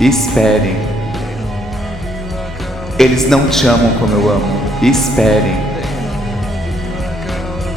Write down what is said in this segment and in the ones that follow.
Esperem. Eles não te amam como eu amo. Esperem.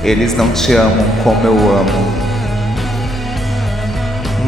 Eles não te amam como eu amo.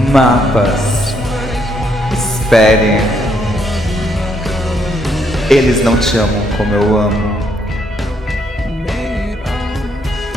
Mapas. Esperem. Eles não te amam como eu amo.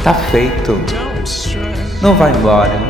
Tá feito. Não vai embora.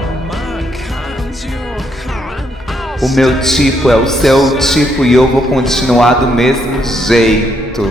O meu tipo é o seu tipo e eu vou continuar do mesmo jeito.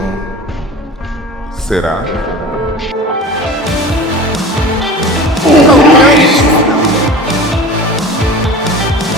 Será?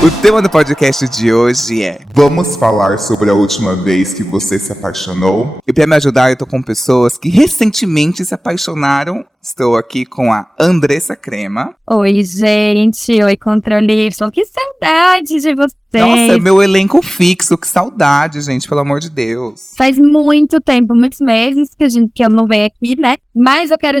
O tema do podcast de hoje é Vamos falar sobre a última vez que você se apaixonou? E para me ajudar, eu tô com pessoas que recentemente se apaixonaram. Estou aqui com a Andressa Crema. Oi, gente. Oi, Controle Y. Que saudade de vocês. Nossa, meu elenco fixo. Que saudade, gente, pelo amor de Deus. Faz muito tempo, muitos meses que, a gente, que eu não venho aqui, né? Mas eu quero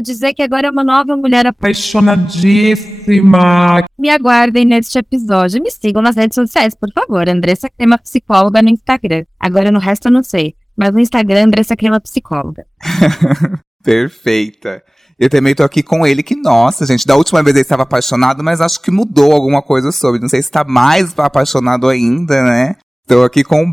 dizer que agora é uma nova mulher apaixonadíssima. Me aguardem neste episódio. Me sigam nas redes sociais, por favor. Andressa Crema Psicóloga no Instagram. Agora no resto eu não sei. Mas no Instagram, Andressa Crema Psicóloga. Perfeita. Eu também tô aqui com ele, que, nossa, gente, da última vez ele estava apaixonado, mas acho que mudou alguma coisa sobre. Não sei se tá mais apaixonado ainda, né? Tô aqui com o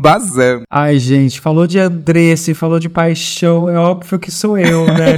Bazan. Ai, gente, falou de Andressa, falou de paixão, é óbvio que sou eu, né?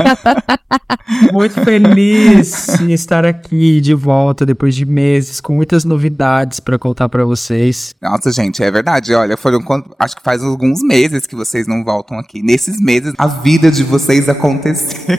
Muito feliz em estar aqui de volta depois de meses, com muitas novidades para contar para vocês. Nossa, gente, é verdade. Olha, foram acho que faz alguns meses que vocês não voltam aqui. Nesses meses, a vida de vocês aconteceu.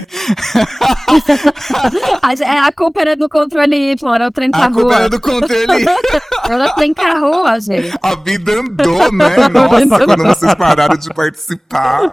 a, a culpa era do controle Y, era o trem A culpa era do controle. era o trem rua, gente. A vida andou, né? Nossa, quando vocês pararam de participar.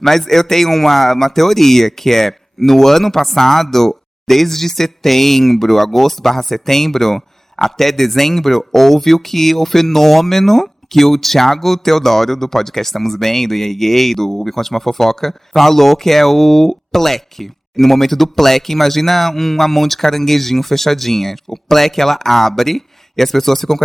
Mas eu tenho uma, uma teoria, que é, no ano passado, desde setembro, agosto barra setembro, até dezembro, houve o que o fenômeno que o Thiago Teodoro, do podcast Estamos Bem, do EA Gay, do Me Conte Uma Fofoca, falou que é o Plec. No momento do Plec, imagina uma mão de caranguejinho fechadinha. O Plec, ela abre e as pessoas ficam com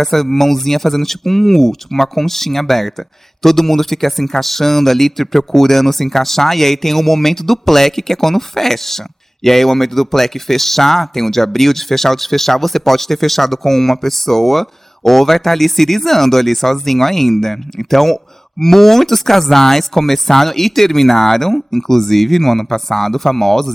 essa mãozinha fazendo tipo um U, tipo uma conchinha aberta. Todo mundo fica se encaixando ali, procurando se encaixar, e aí tem o momento do Plec, que é quando fecha. E aí, o momento do Plec fechar, tem o de abrir, o de fechar, o de fechar, você pode ter fechado com uma pessoa, ou vai estar tá ali cirizando ali sozinho ainda. Então, muitos casais começaram e terminaram, inclusive, no ano passado, famosos,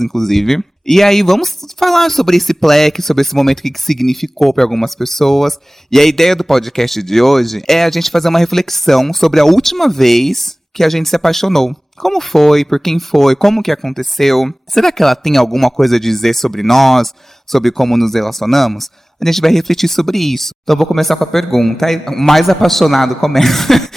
inclusive. E aí, vamos falar sobre esse pleque, sobre esse momento, que significou para algumas pessoas. E a ideia do podcast de hoje é a gente fazer uma reflexão sobre a última vez que a gente se apaixonou. Como foi? Por quem foi? Como que aconteceu? Será que ela tem alguma coisa a dizer sobre nós? Sobre como nos relacionamos? A gente vai refletir sobre isso. Então vou começar com a pergunta. O mais apaixonado começa.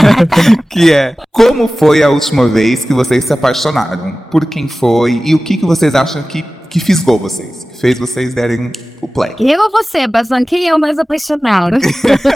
que é: Como foi a última vez que vocês se apaixonaram? Por quem foi? E o que, que vocês acham que, que fisgou vocês? Que fez vocês derem o play? Eu ou você, Bazan? Quem é o mais apaixonado?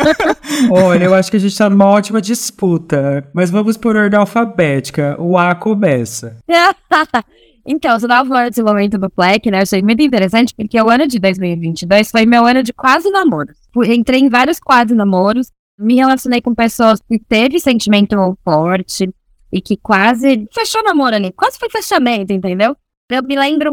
Olha, eu acho que a gente tá numa ótima disputa. Mas vamos por ordem alfabética. O A começa. Então, você tava falando desse momento do Black, né? Eu achei muito interessante, porque o ano de 2022 foi meu ano de quase namoro. Entrei em vários quase namoros, me relacionei com pessoas que teve sentimento forte e que quase fechou namoro ali, quase foi fechamento, entendeu? Eu me lembro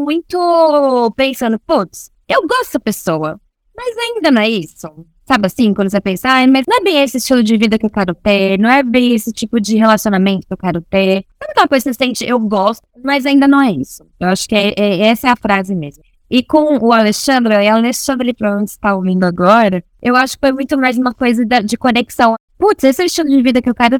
muito pensando, putz, eu gosto da pessoa, mas ainda não é isso. Sabe assim, quando você pensa, ah, mas não é bem esse estilo de vida que eu quero ter, não é bem esse tipo de relacionamento que eu quero ter. Sabe aquela coisa que você sente, eu gosto, mas ainda não é isso. Eu acho que é, é essa é a frase mesmo. E com o Alexandre, e o Alexandre onde está ouvindo agora, eu acho que foi muito mais uma coisa de conexão. Putz, esse é o estilo de vida que eu quero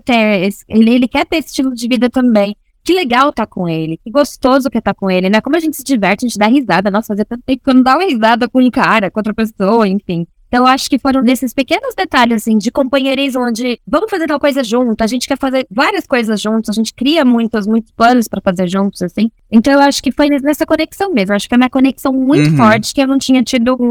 ter. Esse, ele, ele quer ter esse estilo de vida também. Que legal estar tá com ele, que gostoso que estar tá com ele, né? Como a gente se diverte, a gente dá risada. Nossa, fazia tanto tempo que eu não dava risada com um cara, com outra pessoa, enfim. Então, eu acho que foram desses pequenos detalhes, assim, de companheirismo, onde vamos fazer tal coisa junto, a gente quer fazer várias coisas juntos, a gente cria muitos, muitos planos para fazer juntos, assim. Então, eu acho que foi nessa conexão mesmo. Eu acho que é uma conexão muito uhum. forte que eu não tinha tido com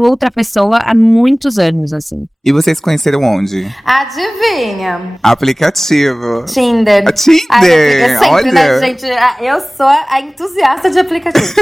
outra pessoa há muitos anos, assim. E vocês conheceram onde? Adivinha. Aplicativo. Tinder. A Tinder! Ai, sempre, né, Olha. né, gente? Eu sou a entusiasta de aplicativo.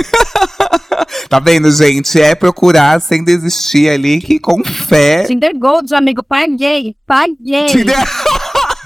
tá vendo, gente? É procurar sem desistir ali, que com fé. Tinder Gold, amigo, paguei, paguei. Tinder...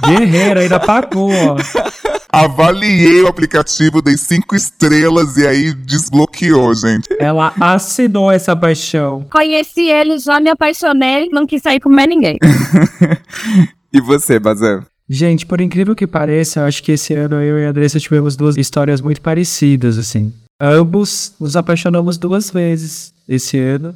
Guerreira, ainda pagou, ó. Avaliei o aplicativo, dei cinco estrelas e aí desbloqueou, gente. Ela assinou essa paixão. Conheci ele, já me apaixonei, não quis sair com mais ninguém. e você, Bazan? Gente, por incrível que pareça, eu acho que esse ano eu e a Andressa tivemos duas histórias muito parecidas, assim. Ambos nos apaixonamos duas vezes esse ano.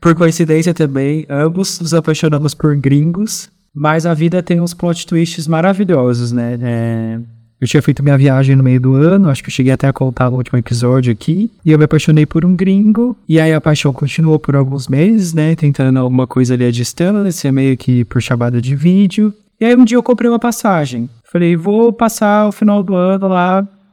Por coincidência também, ambos nos apaixonamos por gringos. Mas a vida tem uns plot twists maravilhosos, né? É... Eu tinha feito minha viagem no meio do ano, acho que eu cheguei até a contar no último episódio aqui. E eu me apaixonei por um gringo. E aí a paixão continuou por alguns meses, né? Tentando alguma coisa ali à distância, meio que por chamada de vídeo. E aí um dia eu comprei uma passagem. Falei, vou passar o final do ano lá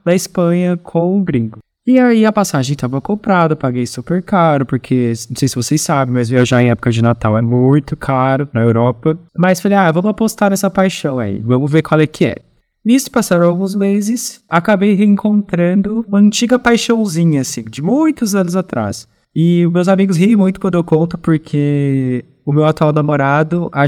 na Espanha com um gringo. E aí a passagem estava comprada, paguei super caro, porque não sei se vocês sabem, mas viajar em época de Natal é muito caro na Europa. Mas falei, ah, vamos apostar nessa paixão aí, vamos ver qual é que é. Nisso passaram alguns meses, acabei reencontrando uma antiga paixãozinha, assim, de muitos anos atrás. E meus amigos riem muito quando eu conto, porque o meu atual namorado, a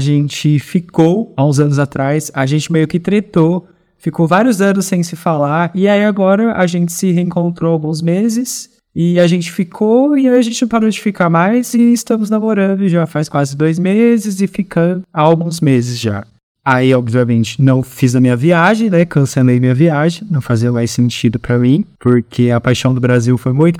gente ficou há uns anos atrás, a gente meio que tretou ficou vários anos sem se falar, e aí agora a gente se reencontrou alguns meses, e a gente ficou, e aí a gente parou de ficar mais, e estamos namorando já faz quase dois meses, e ficando há alguns meses já. Aí, obviamente, não fiz a minha viagem, né? Cancelei minha viagem, não fazia mais sentido para mim, porque a paixão do Brasil foi muito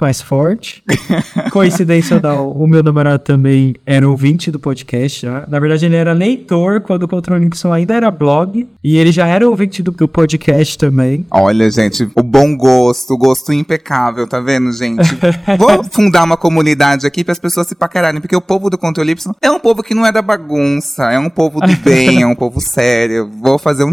mais forte. Coincidência não, o meu namorado também era ouvinte do podcast já. Na verdade, ele era leitor quando o Controle Nixon ainda era blog, e ele já era ouvinte do, do podcast também. Olha, gente, o bom gosto, o gosto impecável, tá vendo, gente? Vou fundar uma comunidade aqui para as pessoas se paquerarem, porque o povo do Controle Y é um povo que não é da bagunça, é um povo do bem, é um povo sério. Vou fazer um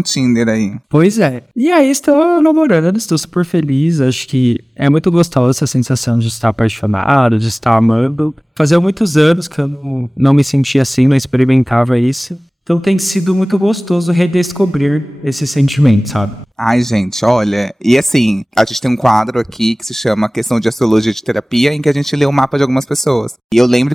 Tinder aí. Pois é. E aí estou namorando, estou super feliz. Acho que é muito gostosa essa sensação de estar apaixonado, de estar amando. Fazia muitos anos que eu não, não me sentia assim, não experimentava isso. Então tem sido muito gostoso redescobrir esse sentimento, sabe? Ai, gente, olha. E assim, a gente tem um quadro aqui que se chama Questão de Astrologia de Terapia, em que a gente lê o mapa de algumas pessoas. E eu lembro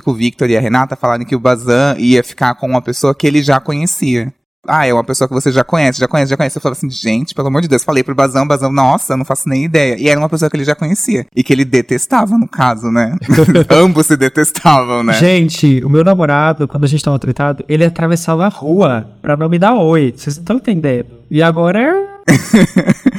que o Victor e a Renata falaram que o Bazan ia ficar com uma pessoa que ele já conhecia. Ah, é uma pessoa que você já conhece, já conhece, já conhece. Eu falava assim, gente, pelo amor de Deus. Falei pro Bazão, Bazão, nossa, não faço nem ideia. E era uma pessoa que ele já conhecia. E que ele detestava, no caso, né? Ambos se detestavam, né? Gente, o meu namorado, quando a gente tava tratado, ele atravessava a rua pra não me dar oi. Vocês não estão entendendo. E agora é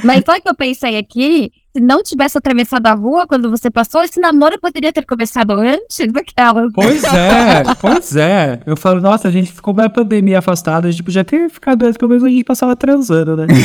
Mas só que eu pensei aqui, se não tivesse atravessado a rua quando você passou, esse namoro poderia ter começado antes daquela. Pois é, pois é. Eu falo, nossa, a gente ficou na pandemia afastada, a gente podia ter ficado antes, pelo menos a gente passava transando, né?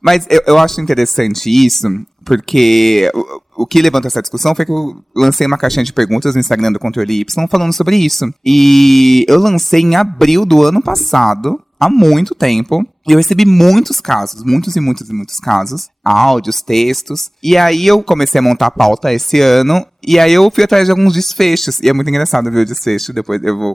Mas eu, eu acho interessante isso, porque o, o, que levantou essa discussão foi que eu lancei uma caixinha de perguntas no Instagram do Controle Y falando sobre isso. E eu lancei em abril do ano passado, há muito tempo. E eu recebi muitos casos, muitos e muitos e muitos casos, áudios, textos. E aí eu comecei a montar a pauta esse ano. E aí eu fui atrás de alguns desfechos. E é muito engraçado ver o desfecho. Depois eu vou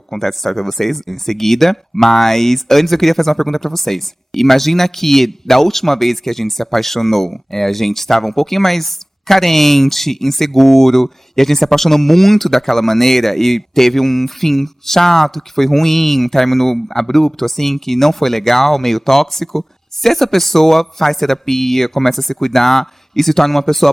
contar essa história pra vocês em seguida. Mas antes eu queria fazer uma pergunta para vocês. Imagina que da última vez que a gente se apaixonou, é, a gente estava um pouquinho mais carente, inseguro, e a gente se apaixonou muito daquela maneira e teve um fim chato, que foi ruim, um término abrupto, assim, que não foi legal, meio tóxico. Se essa pessoa faz terapia, começa a se cuidar e se torna uma pessoa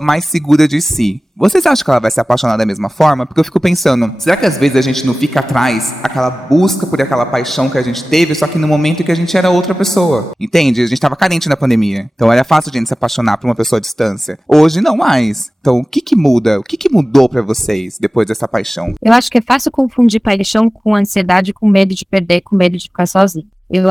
mais segura de si, vocês acham que ela vai se apaixonar da mesma forma? Porque eu fico pensando, será que às vezes a gente não fica atrás, aquela busca por aquela paixão que a gente teve, só que no momento que a gente era outra pessoa? Entende? A gente estava carente na pandemia. Então era fácil a gente se apaixonar por uma pessoa à distância. Hoje não mais. Então o que que muda? O que que mudou para vocês depois dessa paixão? Eu acho que é fácil confundir paixão com ansiedade, com medo de perder, com medo de ficar sozinho. Eu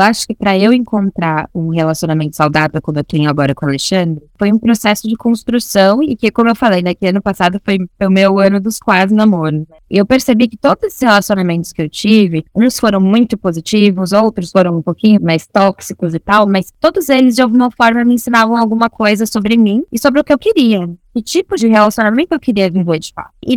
acho que para eu encontrar um relacionamento saudável, como eu tenho agora com o Alexandre, foi um processo de construção e que, como eu falei, né, que ano passado foi, o meu ano dos quase namoros. E eu percebi que todos esses relacionamentos que eu tive, uns foram muito positivos, outros foram um pouquinho mais tóxicos e tal, mas todos eles de alguma forma me ensinavam alguma coisa sobre mim e sobre o que eu queria que tipo de relacionamento eu queria viver de fato. E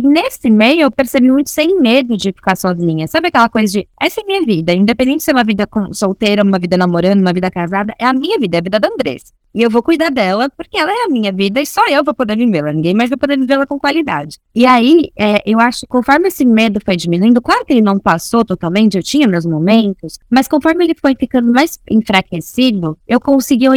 nesse meio eu percebi muito sem medo de ficar sozinha. Sabe aquela coisa de essa é minha vida, independente se é uma vida solteira, uma vida namorando, uma vida casada, é a minha vida, é a vida da Andressa. E eu vou cuidar dela, porque ela é a minha vida e só eu vou poder vivê-la. Ninguém mais vai poder vivê-la com qualidade. E aí, é, eu acho que conforme esse medo foi diminuindo, claro que ele não passou totalmente, eu tinha meus momentos, mas conforme ele foi ficando mais enfraquecido, eu consegui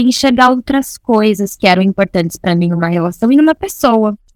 enxergar outras coisas que eram importantes para mim numa relação e numa pessoa.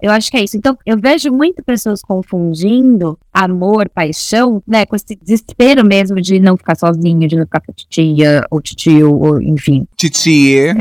Eu acho que é isso. Então, eu vejo muitas pessoas confundindo amor, paixão, né, com esse desespero mesmo de não ficar sozinho, de não ficar com a titia, ou tio, ou enfim. Titie. É,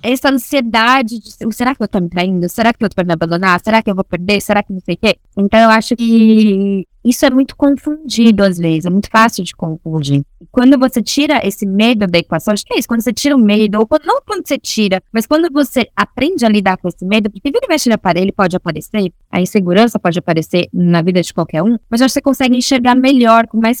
essa ansiedade de será que eu tô me traindo? Será que eu tô me abandonar? Será que eu vou perder? Será que não sei o quê? Então, eu acho que isso é muito confundido às vezes, é muito fácil de confundir. Quando você tira esse medo da equação, acho que é isso, quando você tira o medo, ou quando, não quando você tira, mas quando você aprende a lidar com esse medo, porque vira e mexe de aparelho pode aparecer, a insegurança pode aparecer na vida de qualquer um, mas acho que você consegue enxergar melhor, com mais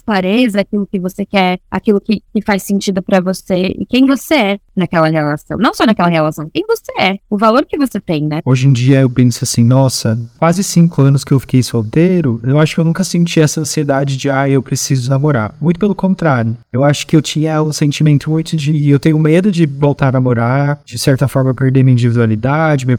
clareza, aquilo que você quer, aquilo que, que faz sentido para você e quem você é naquela relação. Não só naquela relação, quem você é, o valor que você tem, né? Hoje em dia eu penso assim, nossa, quase cinco anos que eu fiquei solteiro, eu acho que eu nunca senti essa ansiedade de, ah, eu preciso namorar. Muito pelo contrário. Eu acho que eu tinha um sentimento muito de, eu tenho medo de voltar a namorar, de certa forma perder minha individualidade, minha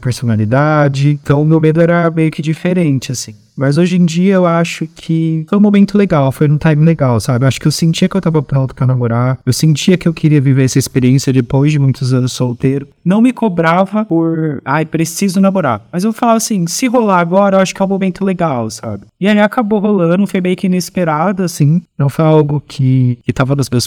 personalidade. Então, meu medo era meio que diferente, assim. Mas hoje em dia eu acho que foi um momento legal, foi um time legal, sabe? Eu acho que eu sentia que eu tava pronto pra namorar, eu sentia que eu queria viver essa experiência depois de muitos anos solteiro. Não me cobrava por, ai, preciso namorar. Mas eu falava assim, se rolar agora, eu acho que é um momento legal, sabe? E aí acabou rolando, foi meio que inesperado, assim. Não foi algo que, que tava nos meus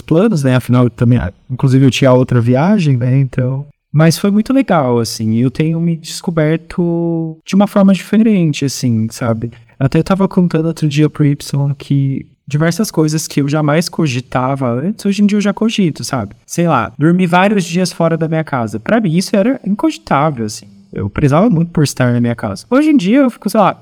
planos, né? Afinal, também, inclusive eu tinha outra viagem, né? Então mas foi muito legal, assim. Eu tenho me descoberto de uma forma diferente, assim, sabe? Até eu tava contando outro dia pro Y que diversas coisas que eu jamais cogitava antes, hoje em dia eu já cogito, sabe? Sei lá, dormir vários dias fora da minha casa. Para mim isso era incogitável, assim. Eu prezava muito por estar na minha casa. Hoje em dia eu fico, sei lá,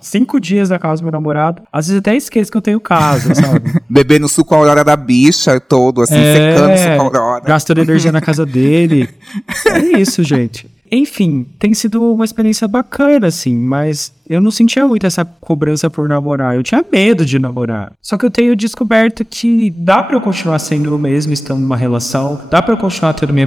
cinco dias na casa do meu namorado. Às vezes até esqueço que eu tenho casa, sabe? Bebendo suco a aurora da bicha todo, assim, é, secando suco a aurora. Gastando energia na casa dele. É isso, gente. Enfim, tem sido uma experiência bacana, assim, mas eu não sentia muito essa cobrança por namorar. Eu tinha medo de namorar. Só que eu tenho descoberto que dá para eu continuar sendo o mesmo estando numa relação, dá para eu continuar tendo minha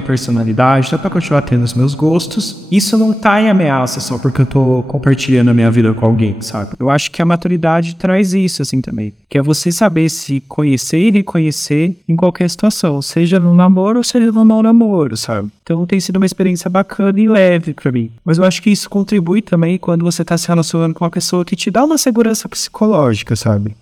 personalidade, dá para continuar tendo os meus gostos. Isso não tá em ameaça só porque eu tô compartilhando a minha vida com alguém, sabe? Eu acho que a maturidade traz isso assim também, que é você saber se conhecer e reconhecer em qualquer situação, seja no namoro ou seja no não namoro, sabe? Então tem sido uma experiência bacana e leve para mim. Mas eu acho que isso contribui também quando você tá se relacionando relacionando com uma pessoa que te dá uma segurança psicológica, sabe?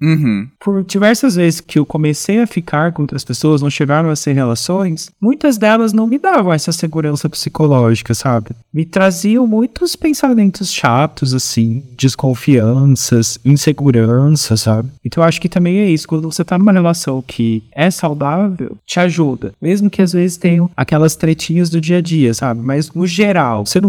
Uhum. Por diversas vezes que eu comecei a ficar com outras pessoas, não chegaram a ser relações, muitas delas não me davam essa segurança psicológica, sabe? Me traziam muitos pensamentos chatos, assim, desconfianças, insegurança, sabe? Então eu acho que também é isso, quando você tá numa relação que é saudável, te ajuda. Mesmo que às vezes tenham aquelas tretinhas do dia a dia, sabe? Mas no geral, sendo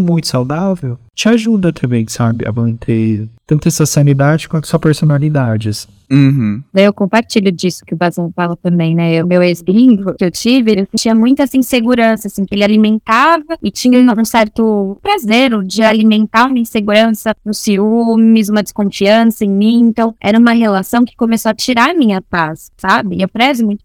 muito saudável, te ajuda também, sabe? A manter Sí. Tanto essa sanidade quanto sua personalidade. Assim. Uhum. Eu compartilho disso que o Bazão fala também, né? O meu ex-gringo que eu tive, ele tinha muita assim, insegurança, assim, que ele alimentava e tinha um certo prazer de alimentar uma insegurança, um ciúmes, uma desconfiança em mim. Então, era uma relação que começou a tirar a minha paz, sabe? Eu prezo muito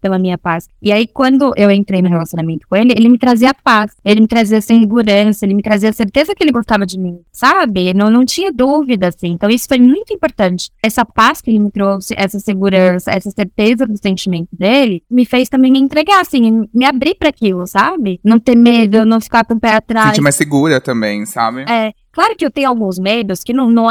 pela minha paz. E aí, quando eu entrei no relacionamento com ele, ele me trazia paz, ele me trazia segurança, ele me trazia certeza que ele gostava de mim, sabe? Não, não tinha dúvida, assim. Então, isso foi muito importante. Essa paz que ele me trouxe, essa segurança, essa certeza do sentimento dele, me fez também me entregar, assim, me abrir para aquilo, sabe? Não ter medo, não ficar com o pé atrás. Sentir mais segura também, sabe? É. Claro que eu tenho alguns medos que não, não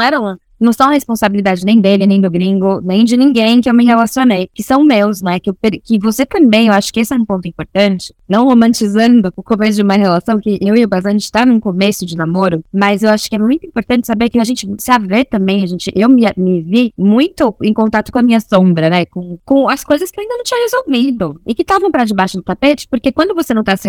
eram não são responsabilidade nem dele, nem do gringo, nem de ninguém que eu me relacionei, que são meus, né? Que, eu, que você também, eu acho que esse é um ponto importante, não romantizando o começo de uma relação, que eu e o Bazan, a gente tá num começo de namoro, mas eu acho que é muito importante saber que a gente se haver também, a gente, eu me, me vi muito em contato com a minha sombra, né? Com, com as coisas que eu ainda não tinha resolvido e que estavam para debaixo do tapete, porque quando você não tá se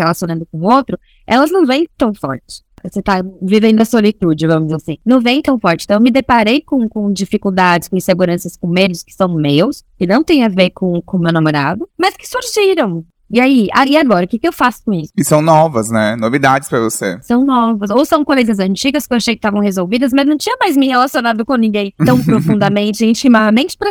relacionando com o outro, elas não vêm tão fortes você tá vivendo a solitude, vamos dizer assim. Não vem tão forte. Então, eu me deparei com, com dificuldades, com inseguranças, com medos que são meus, que não tem a ver com o meu namorado, mas que surgiram. E aí, e agora, o que, que eu faço com isso? E são novas, né? Novidades para você. São novas. Ou são coisas antigas que eu achei que estavam resolvidas, mas não tinha mais me relacionado com ninguém tão profundamente, intimamente, para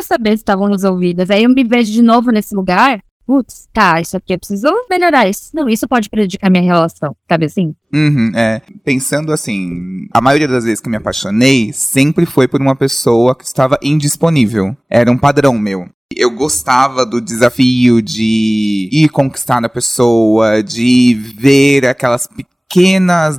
saber se estavam resolvidas. Aí eu me vejo de novo nesse lugar putz, tá, isso aqui eu preciso melhorar isso. Não, isso pode prejudicar minha relação, sabe assim? Uhum, é. Pensando assim, a maioria das vezes que me apaixonei sempre foi por uma pessoa que estava indisponível. Era um padrão meu. Eu gostava do desafio de ir conquistar a pessoa, de ver aquelas pequenas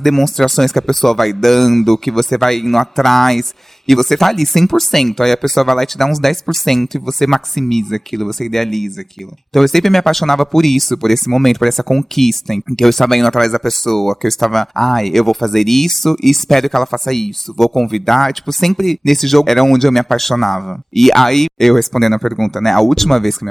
demonstrações que a pessoa vai dando, que você vai indo atrás. E você tá ali 100%, aí a pessoa vai lá e te dá uns 10% e você maximiza aquilo, você idealiza aquilo. Então eu sempre me apaixonava por isso, por esse momento, por essa conquista, em que eu estava indo atrás da pessoa, que eu estava, ai, eu vou fazer isso e espero que ela faça isso, vou convidar, tipo, sempre nesse jogo era onde eu me apaixonava. E aí, eu respondendo a pergunta, né, a última vez que me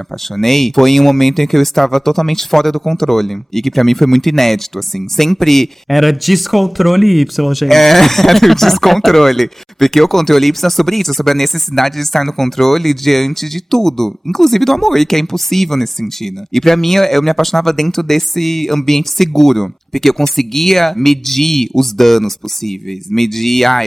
apaixonei foi em um momento em que eu estava totalmente fora do controle, e que para mim foi muito inédito, assim, sempre... Era descontrole Y, gente. É, era o descontrole. Porque eu controle é sobre isso, sobre a necessidade de estar no controle diante de tudo, inclusive do amor, que é impossível nesse sentido. E para mim, eu me apaixonava dentro desse ambiente seguro, porque eu conseguia medir os danos possíveis, medir, ah,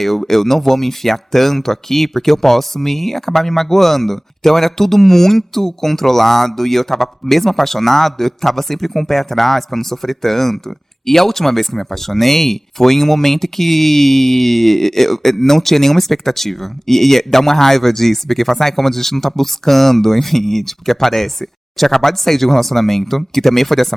eu, eu não vou me enfiar tanto aqui, porque eu posso me acabar me magoando. Então era tudo muito controlado e eu tava, mesmo apaixonado, eu tava sempre com o pé atrás para não sofrer tanto. E a última vez que me apaixonei foi em um momento que eu não tinha nenhuma expectativa. E, e dá uma raiva disso, porque fala assim, ah, como a gente não tá buscando, enfim, tipo, que aparece tinha acabado de sair de um relacionamento, que também foi dessa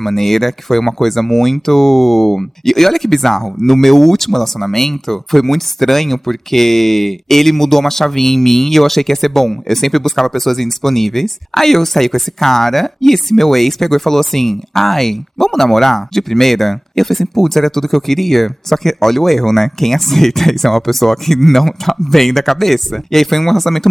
maneira, que foi uma coisa muito. E, e, olha que bizarro, no meu último relacionamento, foi muito estranho porque ele mudou uma chavinha em mim e eu achei que ia ser bom. Eu sempre buscava pessoas indisponíveis. Aí eu saí com esse cara e esse meu ex pegou e falou assim: ai, vamos namorar? De primeira? E eu falei assim: putz, era tudo que eu queria. Só que olha o erro, né? Quem aceita isso é uma pessoa que não tá bem da cabeça. E aí foi um relacionamento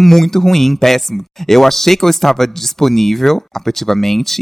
muito ruim, péssimo. Eu achei que eu estava disponível, a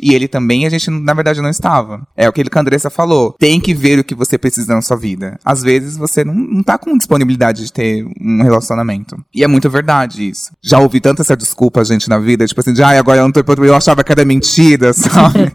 e ele também, a gente, na verdade, não estava. É o que a Andressa falou. Tem que ver o que você precisa na sua vida. Às vezes você não, não tá com disponibilidade de ter um relacionamento. E é muito verdade isso. Já ouvi tanta essa desculpa, gente, na vida, tipo assim, de ai, agora eu não tô eu achava que era mentira, sabe?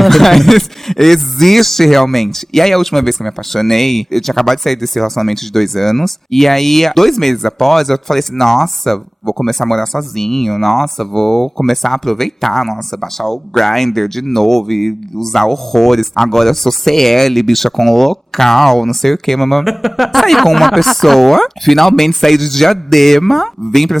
Mas existe realmente. E aí, a última vez que eu me apaixonei, eu tinha acabado de sair desse relacionamento de dois anos. E aí, dois meses após, eu falei assim, nossa, vou começar a morar sozinho, nossa, vou começar a aproveitar, nossa, baixar o Grindr de novo e usar horrores. Agora eu sou CL, bicha, com local, não sei o que, mamãe. Saí com uma pessoa, finalmente saí de Diadema, vim pra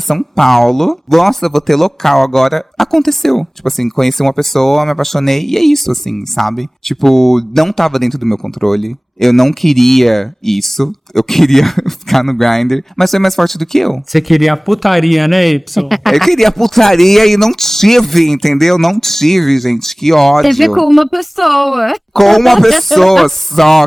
São Paulo. Nossa, vou ter local agora. Aconteceu. Tipo assim, conheci uma pessoa, me apaixonei e é isso, assim, sabe? Tipo, não tava dentro do meu controle. Eu não queria isso. Eu queria ficar no grinder, mas foi mais forte do que eu. Você queria putaria, né, Y? eu queria putaria e não tive, entendeu? Não tive, gente. Que ódio. Teve com uma pessoa. Com uma pessoa só.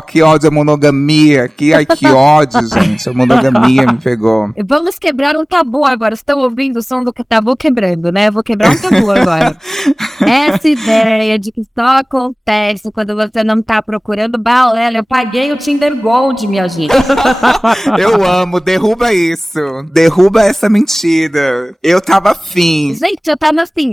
Que ódio a monogamia. Que, ai, que ódio, gente. A monogamia me pegou. Vamos quebrar um tabu agora. Estão ouvindo o som do tabu quebrando, né? Eu vou quebrar um tabu agora. Essa ideia de que só acontece quando você não tá procurando balela. Eu paguei o Tinder Gold, minha gente. eu amo, derruba isso. Derruba essa mentira. Eu tava afim. Gente, eu tava assim,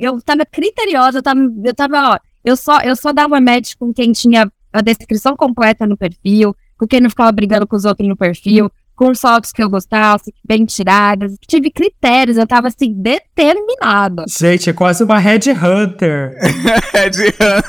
eu tava criteriosa, eu tava, eu tava, ó, eu só, eu só dava match com quem tinha a descrição completa no perfil, com quem não ficava brigando com os outros no perfil, com fotos que eu gostasse, bem tiradas. Tive critérios, eu tava assim, determinada. Gente, é quase uma Red Hunter. Red Hunter.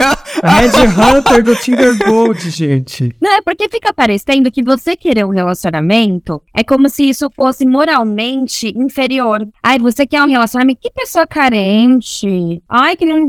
Red Hunter do Tinder Gold, gente. Não, é porque fica parecendo que você querer um relacionamento é como se isso fosse moralmente inferior. Ai, você quer um relacionamento? Que pessoa carente. Ai, que não.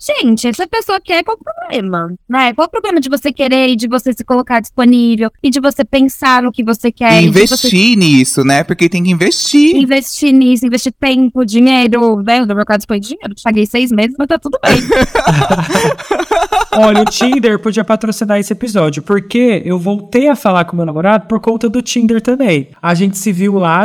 Gente, essa pessoa quer, qual o problema? Né? Qual o problema de você querer e de você se colocar disponível e de você pensar no que você quer? E investir você... nisso, né? Porque tem que investir. Investir nisso, investir tempo, dinheiro. Né? No meu caso foi dinheiro. Paguei seis meses, mas tá tudo bem. Olha, o Tinder podia patrocinar esse episódio, porque eu voltei a falar com meu namorado por conta do Tinder também. A gente se viu lá,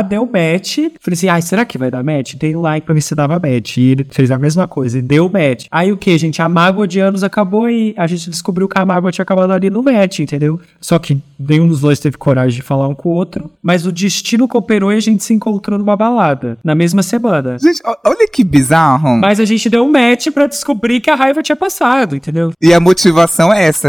deu match. Falei assim, ai, será que vai dar match? Dei um like pra ver se dava match. E ele fez a mesma coisa, e deu match. Aí o que, gente? A mágoa de anos acabou e a gente descobriu que a mágoa tinha acabado ali no match, entendeu? Só que nenhum dos dois teve coragem de falar um com o outro. Mas o destino cooperou e a gente se encontrou numa balada, na mesma semana. Gente, olha que bizarro. Mas a gente deu um match pra descobrir que a raiva tinha passado, entendeu? E a motivação é essa,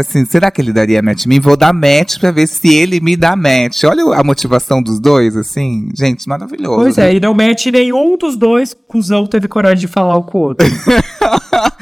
assim, será que ele daria match mim? Vou dar match pra ver se ele me dá match. Olha a motivação dos dois, assim, gente, maravilhoso. Pois é, e deu match nenhum dos dois, cuzão, teve coragem de falar um com o outro.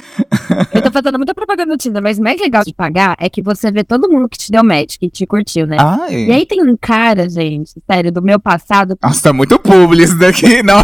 Eu tô fazendo muita propaganda no Tinder, mas o mais legal de pagar é que você vê todo mundo que te deu match, que te curtiu, né? Ai. E aí tem um cara, gente, sério, do meu passado. Nossa, tá muito publi isso daqui, não.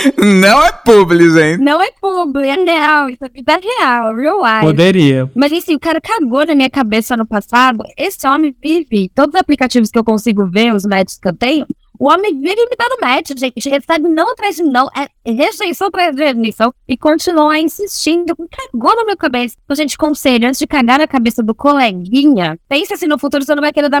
não é publi, gente. Não é publi, é real, isso é vida real, real life. Poderia. Mas assim, o cara cagou na minha cabeça no passado. Esse homem vive. Todos os aplicativos que eu consigo ver, os matches que eu tenho, o homem vive me dando match, gente. Recebe não atrás de não, é rejeição atrás de rejeição. E continua insistindo. Cagou na minha cabeça. Então, gente, conselho, antes de cagar na cabeça do coleguinha, pense assim no futuro você não vai querer dar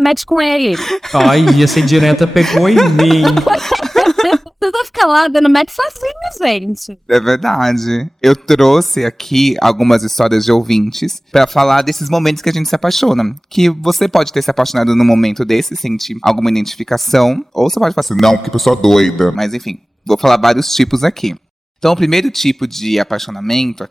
match com ele. Ai, essa indireta pegou em mim. Você vai ficar lá dando match sozinho, gente. É verdade. Eu trouxe aqui algumas histórias de ouvintes pra falar desses momentos que a gente se apaixona. Que você pode ter se apaixonado num momento desse, sentir alguma identificação, ou você pode falar assim, não, que pessoa doida. Mas enfim, vou falar vários tipos aqui. Então, o primeiro tipo de apaixonamento,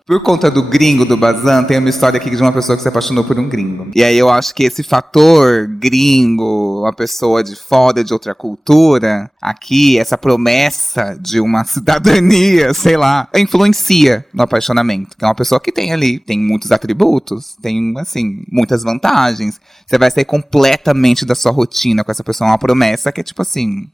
por conta do gringo do Bazan, tem uma história aqui de uma pessoa que se apaixonou por um gringo. E aí eu acho que esse fator gringo, uma pessoa de fora de outra cultura, aqui, essa promessa de uma cidadania, sei lá, influencia no apaixonamento. Que é uma pessoa que tem ali, tem muitos atributos, tem, assim, muitas vantagens. Você vai sair completamente da sua rotina com essa pessoa, uma promessa que é tipo assim,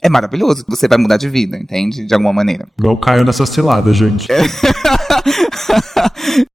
é maravilhoso. Você vai mudar de vida, entende? De alguma maneira. Não caio nessa cilada, gente.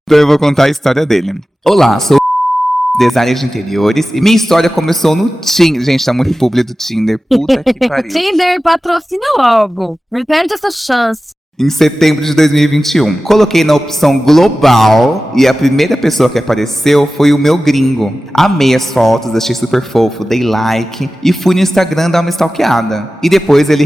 Então eu vou contar a história dele. Olá, sou designer de interiores e minha história começou no Tinder. Gente, tá muito publi do Tinder. Puta que pariu. Tinder patrocina logo. Me perde essa chance. Em setembro de 2021. Coloquei na opção global e a primeira pessoa que apareceu foi o meu gringo. Amei as fotos, achei super fofo, dei like e fui no Instagram dar uma stalkeada. E depois ele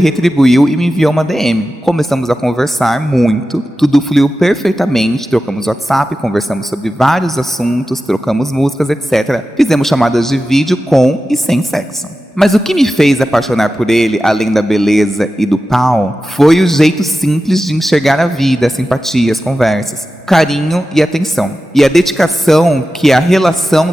retribuiu e me enviou uma DM. Começamos a conversar muito, tudo fluiu perfeitamente, trocamos WhatsApp, conversamos sobre vários assuntos, trocamos músicas, etc. Fizemos chamadas de vídeo com e sem sexo. Mas o que me fez apaixonar por ele, além da beleza e do pau, foi o jeito simples de enxergar a vida, a simpatia, as conversas, carinho e atenção. E a dedicação que a relação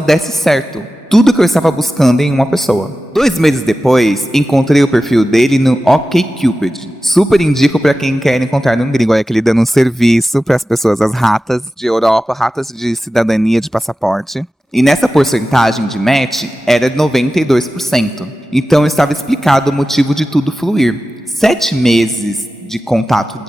desse certo. Tudo que eu estava buscando em uma pessoa. Dois meses depois, encontrei o perfil dele no OkCupid. Super indico para quem quer encontrar num gringo. Olha que ele dando um serviço para as pessoas, as ratas de Europa, ratas de cidadania de passaporte. E nessa porcentagem de match era 92%. Então estava explicado o motivo de tudo fluir. Sete meses de contato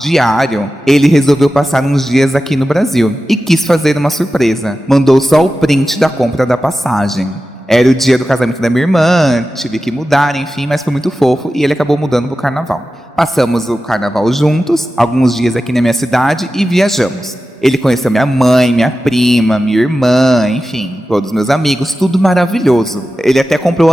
diário, ele resolveu passar uns dias aqui no Brasil e quis fazer uma surpresa. Mandou só o print da compra da passagem. Era o dia do casamento da minha irmã, tive que mudar, enfim, mas foi muito fofo e ele acabou mudando pro carnaval. Passamos o carnaval juntos, alguns dias aqui na minha cidade e viajamos. Ele conheceu minha mãe, minha prima, minha irmã, enfim, todos os meus amigos, tudo maravilhoso. Ele até comprou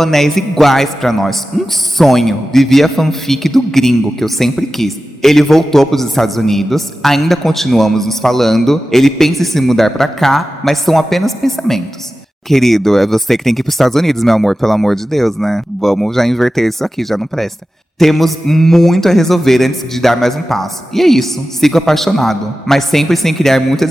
anéis iguais para nós. Um sonho. Vivia a fanfic do gringo que eu sempre quis. Ele voltou para os Estados Unidos, ainda continuamos nos falando. Ele pensa em se mudar para cá, mas são apenas pensamentos. Querido, é você que tem que ir para os Estados Unidos, meu amor, pelo amor de Deus, né? Vamos já inverter isso aqui, já não presta. Temos muito a resolver antes de dar mais um passo. E é isso, sigo apaixonado, mas sempre sem criar muitas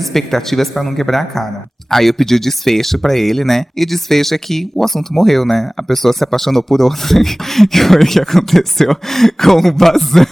expectativas para não quebrar a cara. Aí eu pedi o desfecho para ele, né? E o desfecho é que o assunto morreu, né? A pessoa se apaixonou por outra, que foi o que aconteceu com o Bazan.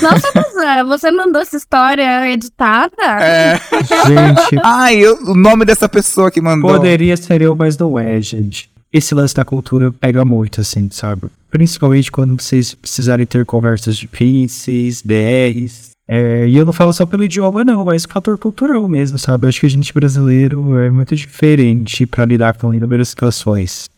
Nossa, Bazan, você mandou essa história editada? É. Gente, Ai, eu- o nome dessa pessoa que mandou. poderia ser eu, mas não é, gente. Esse lance da cultura pega muito, assim, sabe? Principalmente quando vocês precisarem ter conversas difíceis, DRs. É, e eu não falo só pelo idioma, não, mas fator cultural mesmo, sabe? Eu acho que a gente brasileiro é muito diferente pra lidar com inúmeras situações.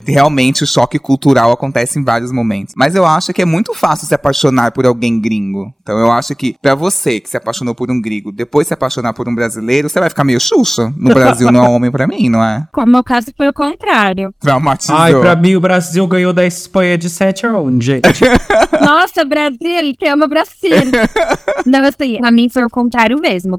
Realmente o choque cultural acontece em vários momentos. Mas eu acho que é muito fácil se apaixonar por alguém gringo. Então eu acho que pra você que se apaixonou por um gringo, depois se apaixonar por um brasileiro, você vai ficar meio xuxa. No Brasil não é homem pra mim, não é? Como meu caso foi o contrário. Traumatizou. Ai, pra mim o Brasil ganhou da Espanha de 7 a 1, gente. Nossa, Brasil, que ama Brasil. Não, assim, pra mim foi o contrário mesmo,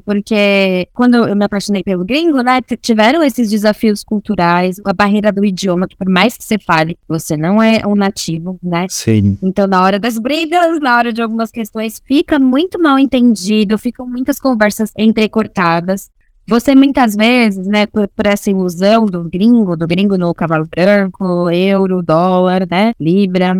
porque quando eu me apaixonei pelo gringo, né, tiveram esses desafios culturais, a barreira do idioma, que por mais que você fale, você não é um nativo, né? Sim. Então, na hora das brigas, na hora de algumas questões, fica muito mal entendido, ficam muitas conversas entrecortadas. Você muitas vezes, né, por, por essa ilusão do gringo, do gringo no cavalo branco, euro, dólar, né, libra.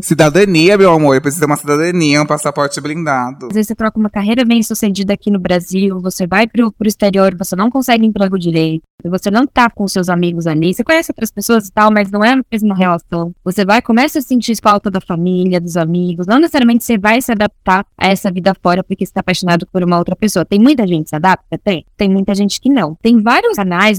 Cidadania, meu amor, precisa ter uma cidadania, um passaporte blindado. Às vezes você troca uma carreira bem sucedida aqui no Brasil, você vai pro, pro exterior, você não consegue emprego direito, você não tá com seus amigos ali, você conhece outras pessoas e tal, mas não é a mesma relação. Você vai, começa a sentir falta da família, dos amigos, não necessariamente você vai se adaptar a essa vida fora porque você tá apaixonado por uma outra pessoa. Tem muita gente que se adapta? Tem. Tem muita gente que não. Tem vários canais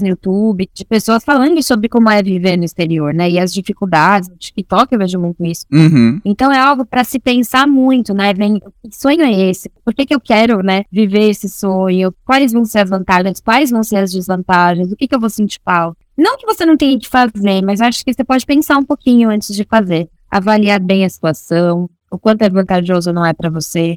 no YouTube de pessoas falando sobre como é viver no exterior, né? E as dificuldades. No TikTok eu vejo muito isso. Uhum. Então é algo para se pensar muito, né? Vem, que sonho é esse? Por que, que eu quero, né, viver esse sonho? Quais vão ser as vantagens? Quais vão ser as desvantagens? Que, que eu vou sentir falta? Não que você não tenha que fazer, mas acho que você pode pensar um pouquinho antes de fazer. Avaliar bem a situação, o quanto é vantajoso ou não é para você,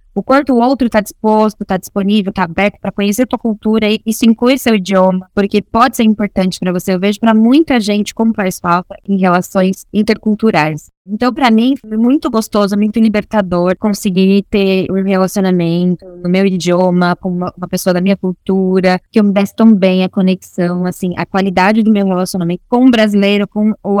o quanto o outro está disposto, está disponível, está aberto para conhecer tua cultura e isso inclui seu idioma, porque pode ser importante para você. Eu vejo para muita gente como faz falta em relações interculturais. Então, para mim, foi muito gostoso, muito libertador conseguir ter um relacionamento no meu idioma, com uma, uma, pessoa da minha cultura, que eu me desse tão bem a conexão, assim, a qualidade do meu relacionamento com um brasileiro, com o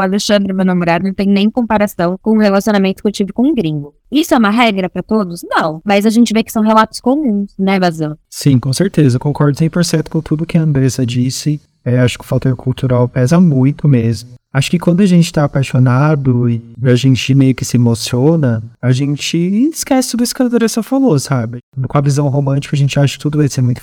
Alexandre, meu namorado, não tem nem comparação com o relacionamento que eu tive com um gringo. Isso é uma regra para todos? Não. Mas a gente vê que são relatos comuns, né, Vazão? Sim, com certeza. concordo 100% com tudo que a Andressa disse. É, acho que o fator cultural pesa muito mesmo. Acho que quando a gente tá apaixonado e a gente meio que se emociona, a gente esquece tudo isso que a Andressa falou, sabe? Com a visão romântica, a gente acha que tudo vai ser muito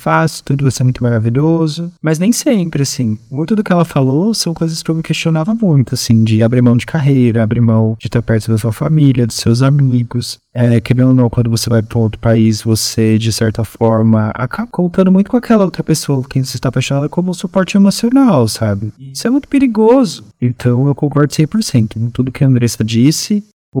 fácil, tudo vai ser muito maravilhoso. Mas nem sempre, assim. Muito do que ela falou são coisas que eu me questionava muito, assim, de abrir mão de carreira, abrir mão de estar perto da sua família, dos seus amigos. É, querendo ou não, quando você vai para outro país, você, de certa forma, acaba contando muito com aquela outra pessoa quem você está apaixonado como um suporte emocional, sabe? Isso é muito perigoso. Então eu concordo 100% com tudo que a Andressa disse. O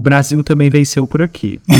Brasil também venceu por aqui.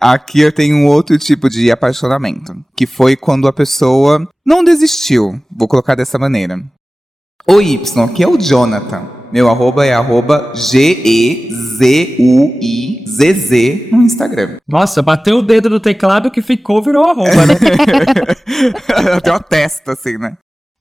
Aqui eu tenho um outro tipo de apaixonamento, que foi quando a pessoa não desistiu. Vou colocar dessa maneira. O Y, que é o Jonathan. Meu arroba é arroba G-E-Z-U-I-Z-Z no Instagram. Nossa, bateu o dedo no teclado que ficou, virou arroba, né? Até uma testa, assim, né?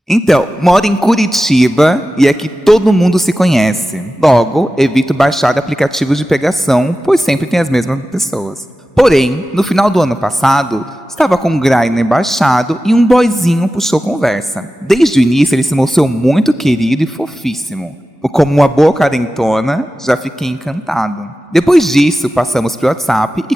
Então, moro em Curitiba e aqui todo mundo se conhece. Logo, evito baixar aplicativos de pegação, pois sempre tem as mesmas pessoas. Porém, no final do ano passado, estava com o Grindr baixado e um boyzinho puxou conversa. Desde o início, ele se mostrou muito querido e fofíssimo. Como uma boa carentona, já fiquei encantado. Depois disso, passamos pro WhatsApp e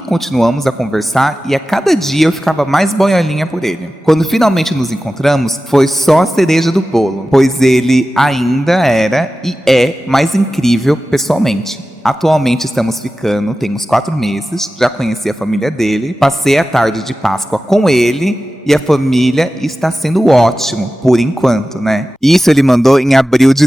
continuamos a conversar e a cada dia eu ficava mais boiolinha por ele. Quando finalmente nos encontramos, foi só a cereja do bolo, pois ele ainda era e é mais incrível pessoalmente. Atualmente estamos ficando, tem uns quatro meses, já conheci a família dele, passei a tarde de Páscoa com ele e a família está sendo ótimo, por enquanto, né? Isso ele mandou em abril de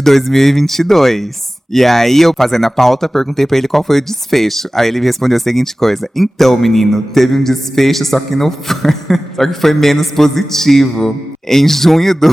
2022. E aí eu, fazendo a pauta, perguntei para ele qual foi o desfecho. Aí ele me respondeu a seguinte coisa: Então, menino, teve um desfecho, só que não foi, só que foi menos positivo. Em junho do.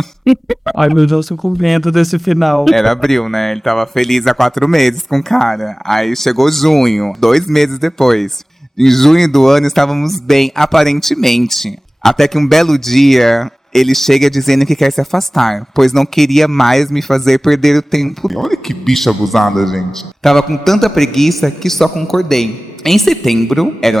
Ai, meu Deus, eu com medo desse final. Era abril, né? Ele tava feliz há quatro meses com o cara. Aí chegou junho, dois meses depois. Em junho do ano estávamos bem, aparentemente. Até que um belo dia ele chega dizendo que quer se afastar, pois não queria mais me fazer perder o tempo. Olha que bicha abusada, gente. Tava com tanta preguiça que só concordei. Em setembro, era o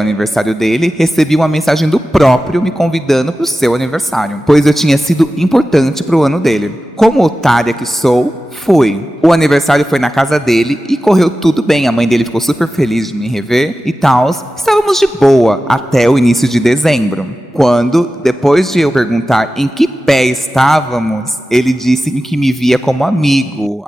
aniversário dele, recebi uma mensagem do próprio me convidando para o seu aniversário, pois eu tinha sido importante para o ano dele. Como otária que sou, fui. O aniversário foi na casa dele e correu tudo bem. A mãe dele ficou super feliz de me rever e tal. Estávamos de boa até o início de dezembro. Quando, depois de eu perguntar em que pé estávamos, ele disse que me via como amigo.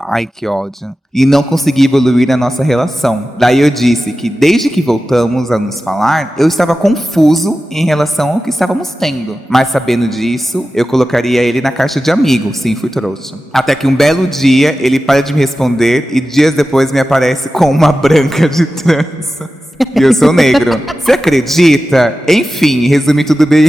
Ai, que ódio. E não consegui evoluir a nossa relação. Daí eu disse que desde que voltamos a nos falar, eu estava confuso em relação ao que estávamos tendo. Mas sabendo disso, eu colocaria ele na caixa de amigo. Sim, fui trouxa. Até que um belo dia, ele para de me responder e dias depois me aparece com uma branca de tranças. E eu sou negro. Você acredita? Enfim, resumi tudo bem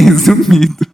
resumido.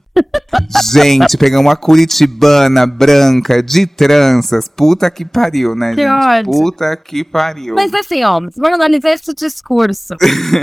Gente, pegar uma curitibana branca de tranças. Puta que pariu, né, Que gente? ódio. Puta que pariu. Mas assim, ó, vamos analisar esse discurso.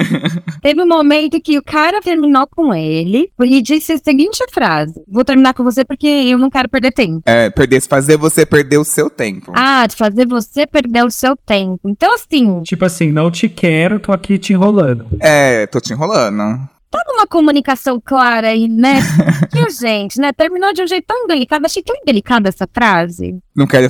Teve um momento que o cara terminou com ele e disse a seguinte frase: Vou terminar com você porque eu não quero perder tempo. É, perder, fazer você perder o seu tempo. Ah, de fazer você perder o seu tempo. Então, assim, Tipo assim, não te quero, tô aqui te enrolando. É, tô te enrolando. Tá numa comunicação clara aí, né? que, gente, né? Terminou de um jeito tão delicado. Achei tão delicada essa frase. Não quero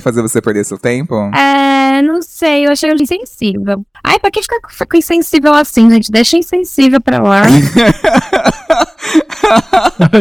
fazer você perder seu tempo? É, não sei, eu achei insensível. Ai, pra que ficar com- insensível assim, gente? Deixa insensível pra lá. Ai,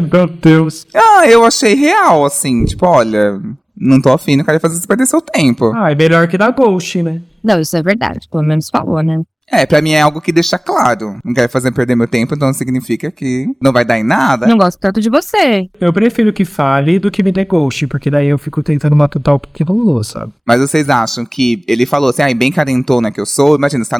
meu Deus. Ah, eu achei real, assim. Tipo, olha, não tô afim, não quero fazer você perder seu tempo. Ah, é melhor que dar ghost, né? não, isso é verdade, pelo menos falou, né? É, pra mim é algo que deixa claro. Não quero fazer perder meu tempo, então significa que não vai dar em nada. Não gosto tanto de você. Eu prefiro que fale do que me dê ghost, porque daí eu fico tentando matutar o que rolou, sabe? Mas vocês acham que ele falou assim, ai, bem carentona que eu sou? Imagina, você tá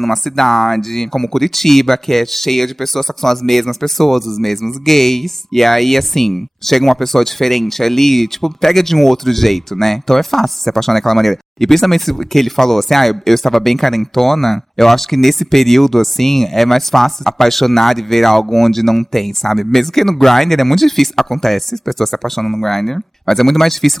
numa cidade como Curitiba, que é cheia de pessoas, só que são as mesmas pessoas, os mesmos gays. E aí, assim, chega uma pessoa diferente ali, tipo, pega de um outro jeito, né? Então é fácil se apaixonar daquela maneira. E principalmente que ele falou assim, ah, eu, eu estava bem carentona, eu acho que nesse período, assim, é mais fácil apaixonar e ver algo onde não tem, sabe? Mesmo que no Grindr é muito difícil, acontece, as pessoas se apaixonam no Grindr, mas é muito mais difícil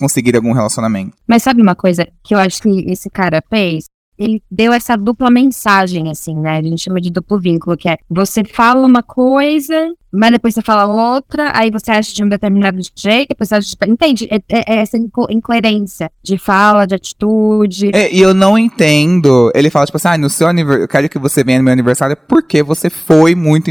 conseguir algum relacionamento. Mas sabe uma coisa que eu acho que esse cara fez? Ele deu essa dupla mensagem, assim, né? A gente chama de duplo vínculo, que é você fala uma coisa, mas depois você fala outra, aí você acha de um determinado jeito, depois você acha de... Entende? É, é- é essa inco- incoerência de fala, de atitude. É, e eu não entendo. Ele fala, tipo assim, ah, no seu aniversário, eu quero que você venha no meu aniversário porque você foi muito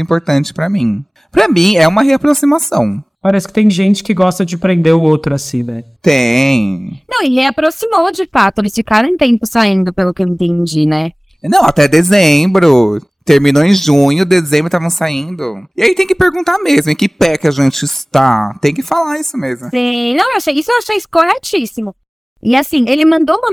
importante pra mim. Pra mim, é uma reaproximação. Parece que tem gente que gosta de prender o outro assim, né? Tem. Não, e reaproximou de fato. Eles ficaram um tempo saindo, pelo que eu entendi, né? Não, até dezembro. Terminou em junho, dezembro estavam saindo. E aí tem que perguntar mesmo, em que pé que a gente está. Tem que falar isso mesmo. Sim, não, eu achei, isso eu achei corretíssimo. E assim, ele mandou uma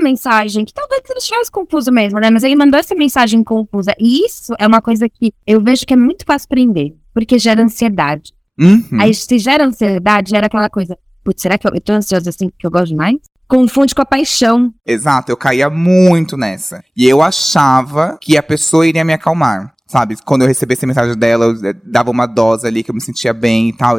mensagem que talvez ele estivesse confuso mesmo, né? Mas ele mandou essa mensagem confusa. E isso é uma coisa que eu vejo que é muito fácil prender, porque gera ansiedade. Uhum. Aí, se gera ansiedade, gera aquela coisa, putz, será que eu, eu tô ansiosa assim porque eu gosto demais? Confunde com a paixão. Exato, eu caía muito nessa. E eu achava que a pessoa iria me acalmar. Sabe, quando eu recebesse a mensagem dela, eu eh, dava uma dose ali que eu me sentia bem e tal.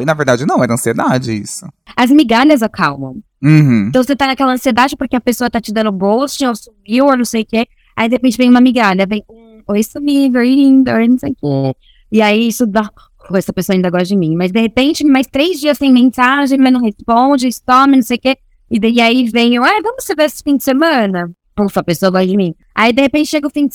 E na verdade, não, era ansiedade isso. As migalhas acalmam. Uhum. Então você tá naquela ansiedade porque a pessoa tá te dando ghost, ou sumiu, ou não sei o quê. Aí de repente vem uma migalha, vem um, oi, sumi, very lindo, não sei o quê. E aí isso dá, "Pô, essa pessoa ainda gosta de mim. Mas de repente, mais três dias sem mensagem, mas não responde, toma, não sei o quê. E daí aí vem, eu, ah, vamos se ver esse fim de semana? Ufa, a pessoa gosta de mim. Aí de repente chega o fim de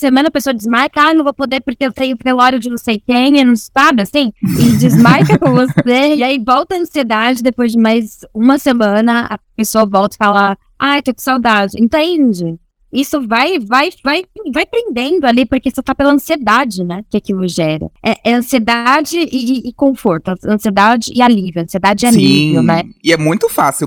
semana, a pessoa desmarca, ah, não vou poder porque eu tenho velório de não sei quem, eu não sabe, assim, e desmarca com você, e aí volta a ansiedade, depois de mais uma semana, a pessoa volta e fala, ai, tô com saudade, entende? Isso vai, vai, vai, vai prendendo ali, porque você tá pela ansiedade, né, que aquilo gera. É, é ansiedade e, e conforto, ansiedade e alívio, ansiedade e alívio, né? E é muito fácil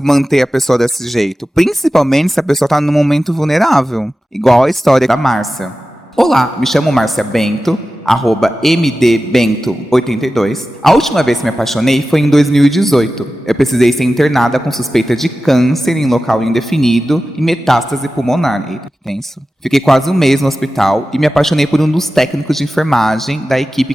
manter a pessoa desse jeito. Principalmente se a pessoa tá num momento vulnerável. Igual a história da Márcia. Olá, me chamo Márcia Bento, arroba mdbento82. A última vez que me apaixonei foi em 2018. Eu precisei ser internada com suspeita de câncer em local indefinido e metástase pulmonar. Eita, que tenso. Fiquei quase um mês no hospital e me apaixonei por um dos técnicos de enfermagem da equipe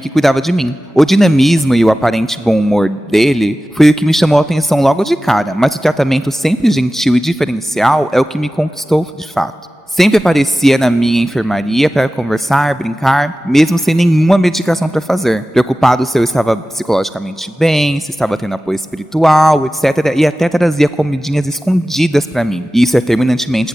que cuidava de mim. O dinamismo e o aparente bom humor dele foi o que me chamou a atenção logo de cara, mas o tratamento sempre gentil e diferencial é o que me conquistou de fato. Sempre aparecia na minha enfermaria para conversar, brincar, mesmo sem nenhuma medicação para fazer. Preocupado se eu estava psicologicamente bem, se estava tendo apoio espiritual, etc. E até trazia comidinhas escondidas para mim. E isso é terminantemente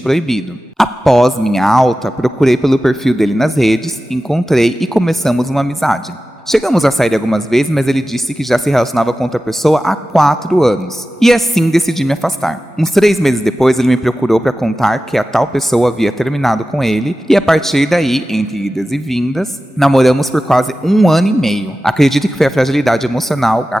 proibido. Após minha alta, procurei pelo perfil dele nas redes, encontrei e começamos uma amizade. Chegamos a sair algumas vezes, mas ele disse que já se relacionava com outra pessoa há quatro anos. E assim decidi me afastar. Uns três meses depois, ele me procurou para contar que a tal pessoa havia terminado com ele, e a partir daí, entre idas e vindas, namoramos por quase um ano e meio. Acredito que foi a fragilidade emocional, a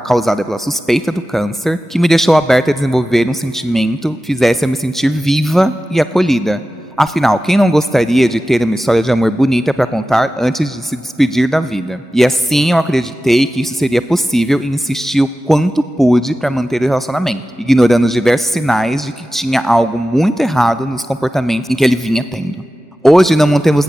causada pela suspeita do câncer, que me deixou aberta a desenvolver um sentimento que fizesse eu me sentir viva e acolhida. Afinal, quem não gostaria de ter uma história de amor bonita para contar antes de se despedir da vida? E assim eu acreditei que isso seria possível e insisti o quanto pude para manter o relacionamento, ignorando os diversos sinais de que tinha algo muito errado nos comportamentos em que ele vinha tendo. Hoje não mantemos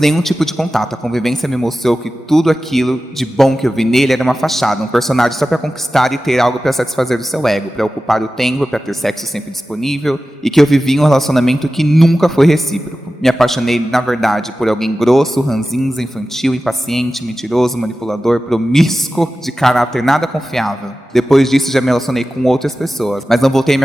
nenhum tipo de contato. A convivência me mostrou que tudo aquilo de bom que eu vi nele era uma fachada, um personagem só para conquistar e ter algo para satisfazer o seu ego, para ocupar o tempo, para ter sexo sempre disponível, e que eu vivi um relacionamento que nunca foi recíproco. Me apaixonei, na verdade, por alguém grosso, ranzinza, infantil, impaciente, mentiroso, manipulador, promíscuo, de caráter nada confiável. Depois disso já me relacionei com outras pessoas, mas não voltei a me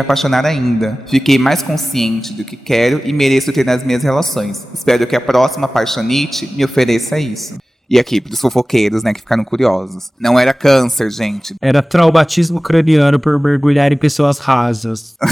apaixonar ainda. Fiquei mais consciente do que quero e mereço ter nas minhas relações. Espero que a próxima paixonite me ofereça isso. E aqui, pros fofoqueiros, né, que ficaram curiosos. Não era câncer, gente. Era traumatismo craniano por mergulhar em pessoas rasas.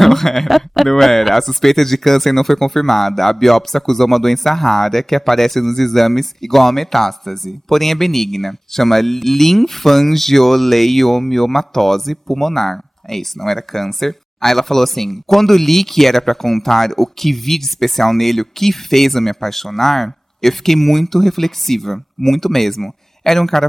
não era. Não era. A suspeita de câncer não foi confirmada. A biópsia acusou uma doença rara que aparece nos exames igual a metástase. Porém é benigna. Chama linfangioleiomiomatosi pulmonar. É isso, não era câncer. Aí ela falou assim: quando li que era para contar o que vi de especial nele, o que fez eu me apaixonar, eu fiquei muito reflexiva, muito mesmo. Era um cara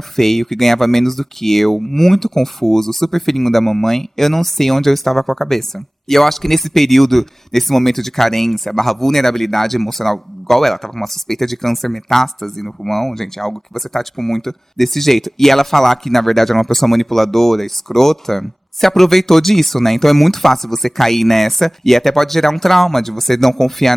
feio, que ganhava menos do que eu, muito confuso, super filhinho da mamãe, eu não sei onde eu estava com a cabeça. E eu acho que nesse período, nesse momento de carência, barra vulnerabilidade emocional, igual ela, tava com uma suspeita de câncer metástase no pulmão, gente, é algo que você tá, tipo, muito desse jeito. E ela falar que, na verdade, era uma pessoa manipuladora, escrota, se aproveitou disso, né? Então é muito fácil você cair nessa e até pode gerar um trauma de você não confiar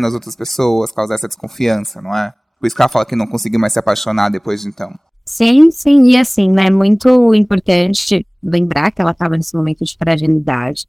nas outras pessoas, causar essa desconfiança, não é? Por isso que ela fala que não conseguiu mais se apaixonar depois de então. Sim, sim, e assim, né, muito importante lembrar que ela estava nesse momento de fragilidade.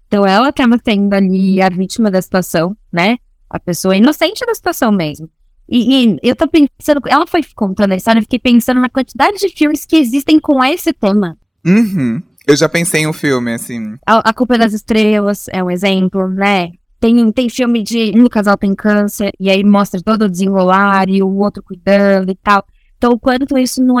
Então ela estava sendo ali a vítima da situação, né? A pessoa inocente da situação mesmo. E, e, eu tô pensando, ela foi contando a história, eu fiquei pensando na quantidade de filmes que existem com esse tema. Uhum. Eu já pensei em um filme, assim. A, a Culpa das Estrelas é um exemplo, né? Tem, tem filme de um casal tem câncer, e aí mostra todo o desenrolar e o outro cuidando e tal. Então, o quanto isso não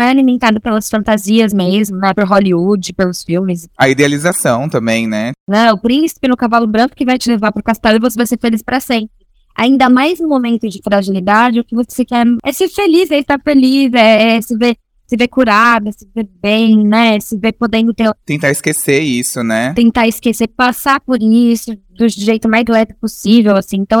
é alimentado pelas fantasias mesmo, né? Por Hollywood, pelos filmes. A idealização também, né? Né? O príncipe no cavalo branco que vai te levar pro castelo e você vai ser feliz para sempre. Ainda mais no momento de fragilidade, o que você quer é ser feliz, é estar feliz, é, é se ver se ver curada, se ver bem, né? Se ver podendo ter. Tentar esquecer isso, né? Tentar esquecer, passar por isso do jeito mais leve possível, assim. Então,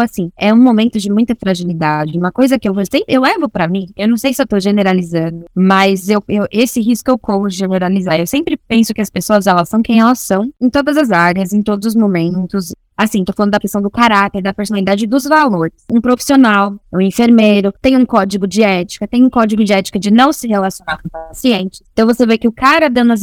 assim, é um momento de muita fragilidade. Uma coisa que eu, sempre, eu levo para mim, eu não sei se eu tô generalizando, mas eu, eu esse risco eu corro de generalizar. Eu sempre penso que as pessoas, elas são quem elas são, em todas as áreas, em todos os momentos. Assim, tô falando da questão do caráter, da personalidade dos valores. Um profissional, um enfermeiro, tem um código de ética, tem um código de ética de não se relacionar com pacientes. Então você vê que o cara dando as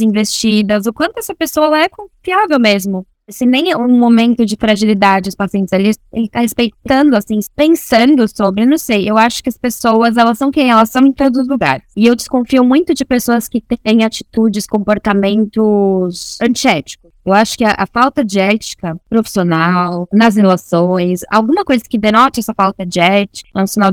investidas, o quanto essa pessoa é confiável mesmo. Se nem é um momento de fragilidade os pacientes ali, ele tá respeitando, assim, pensando sobre, não sei, eu acho que as pessoas, elas são quem elas são em todos os lugares. E eu desconfio muito de pessoas que têm atitudes, comportamentos antiéticos. Eu acho que a, a, falta de ética profissional, nas relações, alguma coisa que denote essa falta de ética é um sinal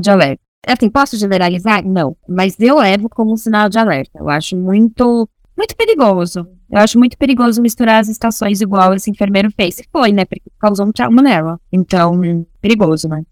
de alerta. Assim, posso generalizar? Não. Mas eu levo como um sinal de alerta. Eu acho muito, muito perigoso. Eu acho muito perigoso misturar as estações igual esse enfermeiro fez. E foi, né? Porque causou um trauma nela. Então, perigoso, né?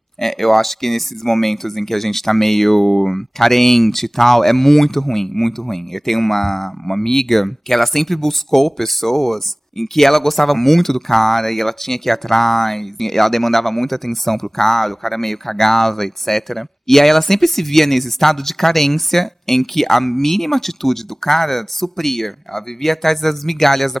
É, eu acho que nesses momentos em que a gente tá meio carente e tal, é muito ruim, muito ruim. Eu tenho uma, uma amiga que ela sempre buscou pessoas em que ela gostava muito do cara e ela tinha que ir atrás, ela demandava muita atenção pro cara, o cara meio cagava, etc. E aí ela sempre se via nesse estado de carência em que a mínima atitude do cara supria. Ela vivia atrás das migalhas da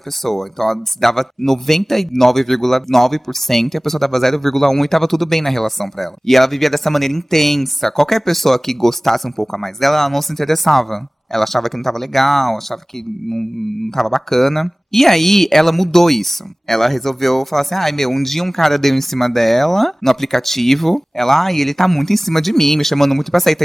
pessoa. Então ela se dava 99,9% e a pessoa dava 0,1% e tava tudo bem na relação pra ela. E ela vivia dessa maneira intensa. Qualquer pessoa que gostasse um pouco a mais dela, ela não se interessava. Ela achava que não tava legal, achava que não, não tava bacana. E aí, ela mudou isso. Ela resolveu falar assim: ai, meu, um dia um cara deu em cima dela no aplicativo. Ela, ai, ele tá muito em cima de mim, me chamando muito pra sair, tá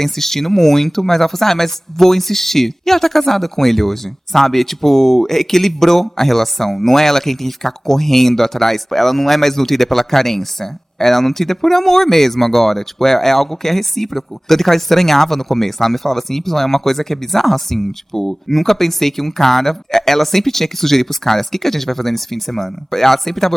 insistindo muito. Mas ela falou assim: ai, mas vou insistir. E ela tá casada com ele hoje, sabe? Tipo, equilibrou a relação. Não é ela quem tem que ficar correndo atrás. Ela não é mais nutrida pela carência Ela não tira por amor mesmo agora. Tipo, é, é algo que é recíproco. Tanto que ela estranhava no começo. Ela me falava assim, Y é uma coisa que é bizarra, assim. Tipo, nunca pensei que um cara. é, Ela sempre tinha que sugerir pros caras: o que, que a gente vai fazer nesse fim de semana? Ela sempre tava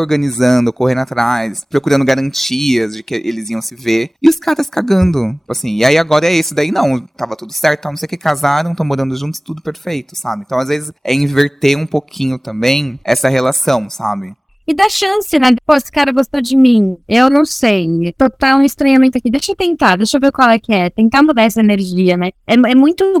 organizando, correndo atrás, procurando garantias de que eles iam se ver. E os caras cagando. Assim, e aí agora é esse daí, não. Tava tudo certo, não sei o que, casaram, estão morando juntos, tudo perfeito, sabe? Então, às vezes, é inverter um pouquinho também essa relação, sabe? E dá chance, né? Pô, esse cara gostou de mim. Eu não sei. Total um estranhamento aqui. Deixa eu tentar, deixa eu ver qual é que é. Tentar mudar essa energia, né? É, é muito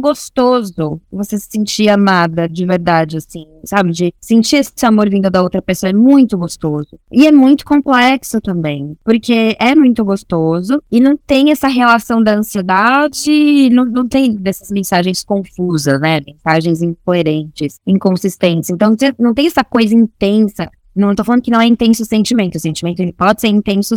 gostoso você se sentir amada de verdade, assim, sabe? De sentir esse amor vindo da outra pessoa. É muito gostoso. E é muito complexo também. Porque é muito gostoso e não tem essa relação da ansiedade, não, não tem dessas mensagens confusas, né? Mensagens incoerentes, inconsistentes. Então não tem essa coisa intensa não tô falando que não é intenso o sentimento. O sentimento ele pode ser intenso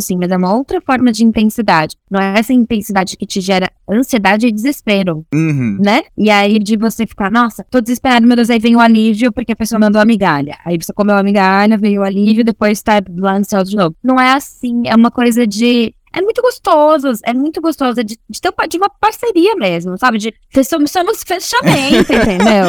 sim, mas é uma outra forma de intensidade. Não é essa intensidade que te gera ansiedade e desespero, Uhum. né? E aí de você ficar, nossa, tô desesperado, meu Deus, aí vem o alívio porque a pessoa mandou a migalha. Aí você comeu a migalha, veio o alívio, depois tá lá no céu de novo. Não é assim, é uma coisa de é muito gostoso, é muito gostoso, é de, de ter uma, de uma parceria mesmo, sabe? De somos, somos fechamento, entendeu?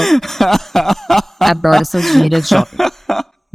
Adoro essas gírias jovens.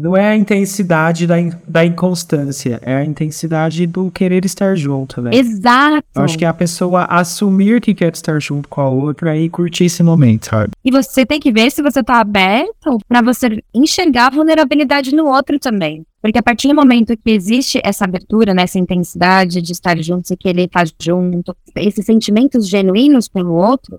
Não é a intensidade da, in- da inconstância, é a intensidade do querer estar junto, né? Exato. Eu acho que é a pessoa assumir que quer estar junto com a outra e curtir esse momento, sabe? E você tem que ver se você tá aberto pra você enxergar a vulnerabilidade no outro também. Porque a partir do momento que existe essa abertura, né, essa intensidade de estar juntos e querer estar junto, esses sentimentos genuínos pelo outro,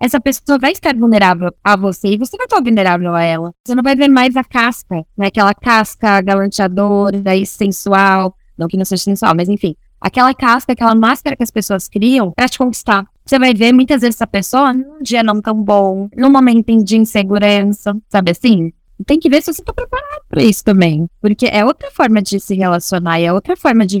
essa pessoa vai estar vulnerável a você e você vai estar vulnerável a ela. Você não vai ver mais a casca, né, aquela casca galanteadora e sensual, não que não seja sensual, mas enfim, aquela casca, aquela máscara que as pessoas criam pra te conquistar. Você vai ver muitas vezes essa pessoa num dia não tão bom, num momento de insegurança, sabe assim? Tem que ver se você tá preparado pra isso também. Porque é outra forma de se relacionar, e é outra forma de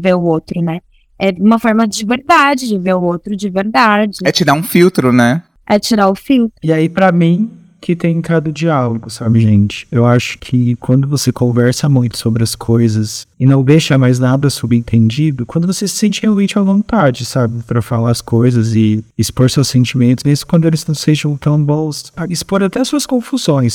ver o outro, né? É uma forma de verdade, de ver o outro de verdade. É tirar um filtro, né? É tirar o fio. E aí, pra mim, que tem entrado diálogo, sabe, gente? Eu acho que quando você conversa muito sobre as coisas e não deixa mais nada subentendido, quando você se sente realmente à vontade, sabe, Pra falar as coisas e expor seus sentimentos, mesmo quando eles não sejam tão bons, expor até suas confusões,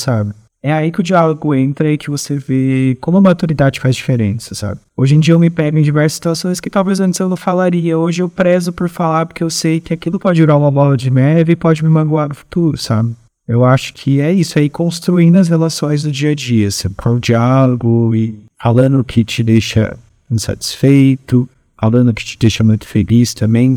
sabe? É aí que o diálogo entra e que você vê como a maturidade faz diferença, sabe? Hoje em dia eu me pego em diversas situações que talvez antes eu não falaria. Hoje eu prezo por falar porque eu sei que aquilo pode virar uma bola de neve e pode me magoar no futuro, sabe? Eu acho que é isso aí, construindo as relações do dia a dia, sabe? com o diálogo e falando o que te deixa insatisfeito, falando o que te deixa muito feliz também,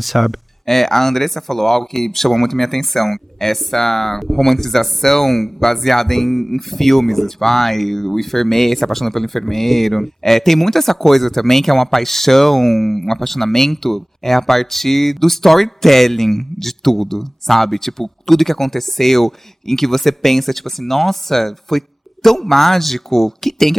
sabe? É, a Andressa falou algo que chamou muito minha atenção. Essa romantização baseada em, em filmes, tipo, ai, o enfermeiro se apaixona pelo enfermeiro. É, tem muito essa coisa também, que é uma paixão, um apaixonamento, é a partir do storytelling de tudo, sabe? Tipo, tudo que aconteceu, em que você pensa, tipo assim, nossa, foi tão mágico que tem que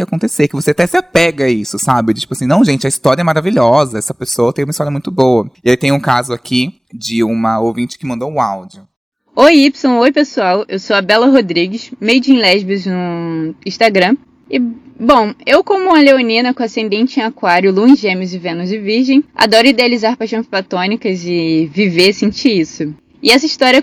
acontecer, que você até se apega a isso, sabe? De, tipo assim, não, gente, a história é maravilhosa, essa pessoa tem uma história muito boa. E aí tem um caso aqui de uma ouvinte que mandou um áudio. Oi, Y, oi pessoal, eu sou a Bela Rodrigues, made in lesbians no Instagram. E, bom, eu como uma leonina com ascendente em aquário, lua em gêmeos e Vênus e virgem, adoro idealizar paixões platônicas e viver, sentir isso. E essa história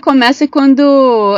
começa quando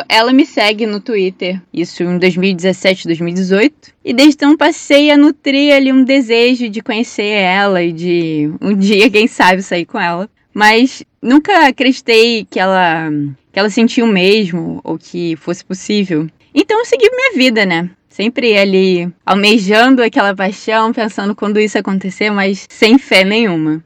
ela me segue no Twitter, isso em 2017, 2018. E desde então passei a nutrir ali um desejo de conhecer ela e de um dia, quem sabe, sair com ela. Mas nunca acreditei que ela, que ela sentia o mesmo ou que fosse possível. Então eu segui minha vida, né? Sempre ali almejando aquela paixão, pensando quando isso acontecer, mas sem fé nenhuma.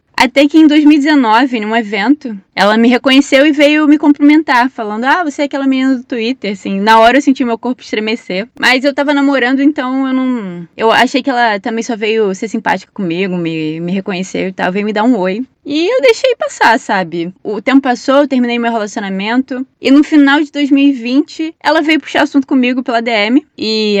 Até que em 2019, num evento, ela me reconheceu e veio me cumprimentar, falando: Ah, você é aquela menina do Twitter. Assim, na hora eu senti meu corpo estremecer. Mas eu tava namorando, então eu não. Eu achei que ela também só veio ser simpática comigo, me, me reconhecer e tal, veio me dar um oi. E eu deixei passar, sabe? O tempo passou, eu terminei meu relacionamento. E no final de 2020, ela veio puxar assunto comigo pela DM. E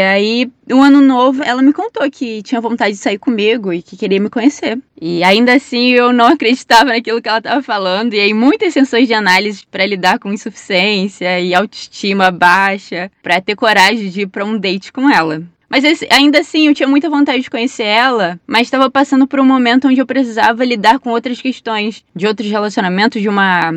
aí, no ano novo, ela me contou que tinha vontade de sair comigo e que queria me conhecer. E ainda assim, eu não acreditava naquilo que ela tava falando. E aí, muitas sessões de análise para lidar com insuficiência e autoestima baixa, para ter coragem de ir para um date com ela. Mas ainda assim, eu tinha muita vontade de conhecer ela, mas estava passando por um momento onde eu precisava lidar com outras questões, de outros relacionamentos, de, uma,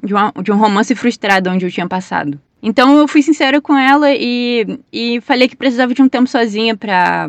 de, uma, de um romance frustrado onde eu tinha passado. Então eu fui sincera com ela e, e falei que precisava de um tempo sozinha pra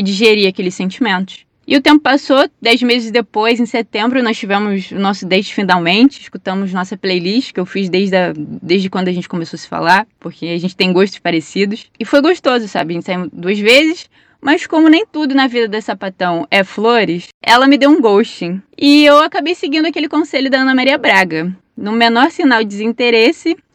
digerir aqueles sentimentos. E o tempo passou, dez meses depois, em setembro, nós tivemos o nosso date finalmente, escutamos nossa playlist, que eu fiz desde, a- desde quando a gente começou a se falar, porque a gente tem gostos parecidos. E foi gostoso, sabe? A gente saiu duas vezes, mas como nem tudo na vida da sapatão é flores, ela me deu um ghosting. E eu acabei seguindo aquele conselho da Ana Maria Braga. No menor sinal de desinteresse,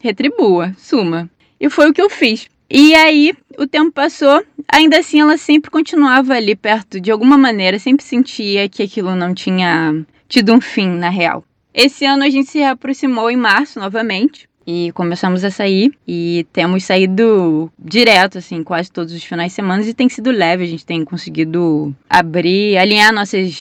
retribua, suma. E foi o que eu fiz. E aí, o tempo passou, ainda assim ela sempre continuava ali perto, de alguma maneira, sempre sentia que aquilo não tinha tido um fim, na real. Esse ano a gente se aproximou em março novamente. E começamos a sair e temos saído direto, assim, quase todos os finais de semana e tem sido leve. A gente tem conseguido abrir, alinhar nossas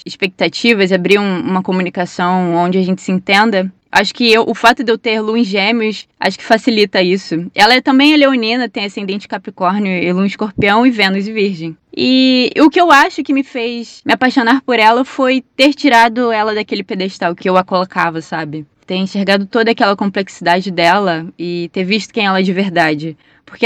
expectativas, abrir um- uma comunicação onde a gente se entenda. Acho que eu- o fato de eu ter Lua em Gêmeos, acho que facilita isso. Ela é também é leonina, tem ascendente Capricórnio e Lua em Escorpião e Vênus e Virgem. E o que eu acho que me fez me apaixonar por ela foi ter tirado ela daquele pedestal que eu a colocava, sabe? Ter enxergado toda aquela complexidade dela e ter visto quem ela é de verdade. Porque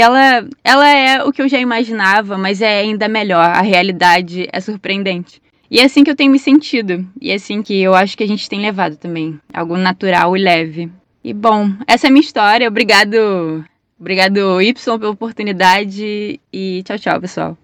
ela, ela é o que eu já imaginava, mas é ainda melhor. A realidade é surpreendente. E é assim que eu tenho me sentido. E é assim que eu acho que a gente tem levado também. Algo natural e leve. E bom, essa é a minha história. Obrigado. Obrigado, Y, pela oportunidade. E tchau, tchau, pessoal.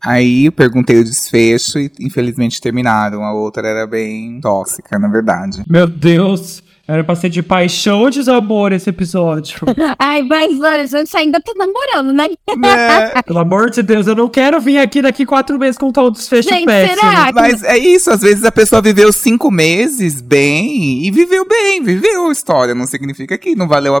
Aí eu perguntei o desfecho e infelizmente terminaram. A outra era bem tóxica, na verdade. Meu Deus, era pra ser de paixão ou desamor esse episódio? Ai, mas olha, você ainda tá namorando, né? Pelo amor de Deus, eu não quero vir aqui daqui quatro meses contar um desfecho Gente, péssimo. será? que- Mas é isso, às vezes a pessoa viveu cinco meses bem e viveu bem, viveu a história. Não significa que não valeu a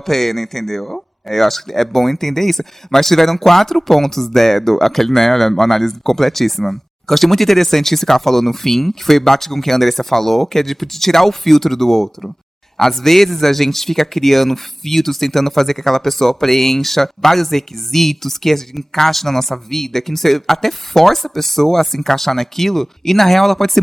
pena, entendeu? É, Eu acho que é bom entender isso. Mas tiveram quatro pontos de, do, aquele, né, uma análise completíssima. Eu achei muito interessante isso que ela falou no fim, que foi bate com o que a Andressa falou, que é tipo, de tirar o filtro do outro. Às vezes a gente fica criando filtros, tentando fazer que aquela pessoa preencha vários requisitos, que encaixe na nossa vida, que não sei, até força a pessoa a se encaixar naquilo, e na real ela pode ser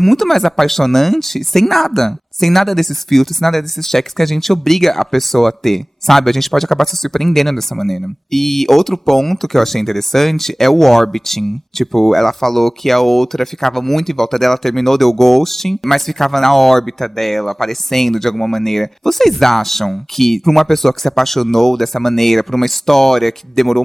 muito mais apaixonante sem nada. Sem nada desses filtros, sem nada desses cheques que a gente obriga a pessoa a ter. Sabe? A gente pode acabar se surpreendendo dessa maneira. E outro ponto que eu achei interessante é o orbiting. Tipo, ela falou que a outra ficava muito em volta dela, terminou, deu ghosting, mas ficava na órbita dela, aparecendo de alguma maneira. Vocês acham que, pra uma pessoa que se apaixonou dessa maneira, por uma história que demorou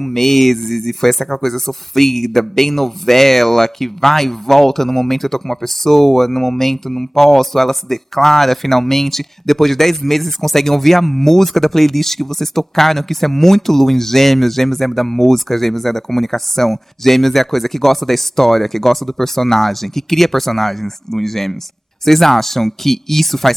meses e foi essa aquela coisa sofrida, bem novela, que vai e volta, no momento eu tô com uma pessoa, no momento não posso, ela se declara finalmente, depois de 10 meses conseguem ouvir a música da playlist que vocês tocaram, que isso é muito Lu em Gêmeos, Gêmeos é da música, Gêmeos é da comunicação, Gêmeos é a coisa que gosta da história, que gosta do personagem, que cria personagens Lu em Gêmeos. Vocês acham que isso faz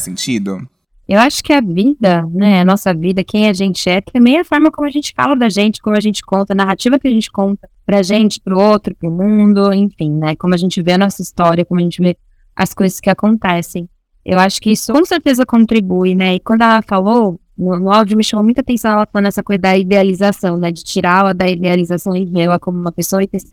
sentido? Eu acho que a vida, né, a nossa vida, quem a gente é, também é a forma como a gente fala da gente, como a gente conta, a narrativa que a gente conta pra gente, pro outro, pro mundo, enfim, né, como a gente vê a nossa história, como a gente vê as coisas que acontecem. Eu acho que isso com certeza contribui, né, e quando ela falou, no, no áudio me chamou muita atenção ela falando essa coisa da idealização, né, de tirá-la da idealização e vê-la como uma pessoa e ter se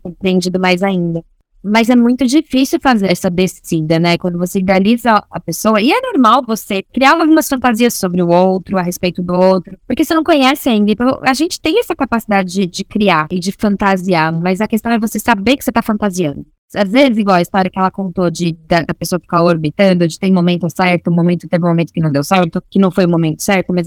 compreendido mais ainda. Mas é muito difícil fazer essa descida, né? Quando você idealiza a pessoa. E é normal você criar algumas fantasias sobre o outro, a respeito do outro, porque você não conhece ainda. Então, A gente tem essa capacidade de, de criar e de fantasiar, mas a questão é você saber que você tá fantasiando. Às vezes, igual a história que ela contou de da, da pessoa ficar orbitando, de tem momento certo, momento, teve um momento que não deu certo, que não foi o momento certo, mas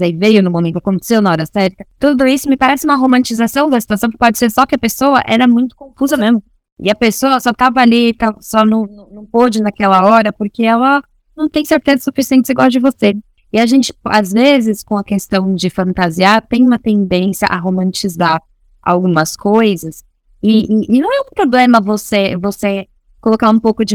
aí veio no momento, aconteceu na hora certa. Tudo isso me parece uma romantização da situação, que pode ser só que a pessoa era muito confusa mesmo. E a pessoa só tava ali, tá- só não, não não pôde naquela hora, porque ela não tem certeza suficiente se gosta de você. E a gente, às vezes, com a questão de fantasiar, tem uma tendência a romantizar algumas coisas. E, e- não é um problema você, você colocar um pouco de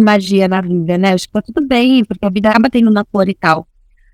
magia na vida, né? Acho que tá tudo bem, porque a vida acaba tendo uma cor e tal.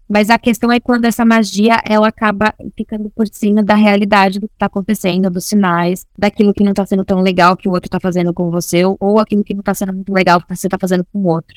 Mas a questão é quando essa magia, ela acaba ficando por cima da realidade do que tá acontecendo, dos sinais, daquilo que não tá sendo tão legal que o outro tá fazendo com você, ou- aquilo que não tá sendo muito legal que você tá fazendo com o outro.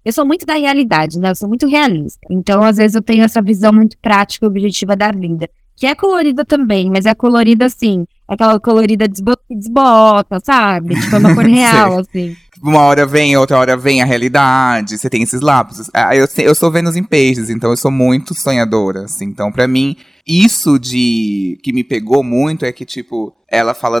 Eu sou muito da realidade, né? Eu sou muito realista. Então, às vezes, eu tenho essa visão muito prática e objetiva da vida. Que é colorida também, mas é colorida assim. Aquela colorida desbo- desbota, sabe? Tipo, é uma cor real, assim. Uma hora vem, outra hora vem a realidade. Você tem esses lapsos. Ah, eu, eu sou Vênus em peixes, então eu sou muito sonhadora, assim. Então, pra mim, isso de que me pegou muito é que, tipo, ela fala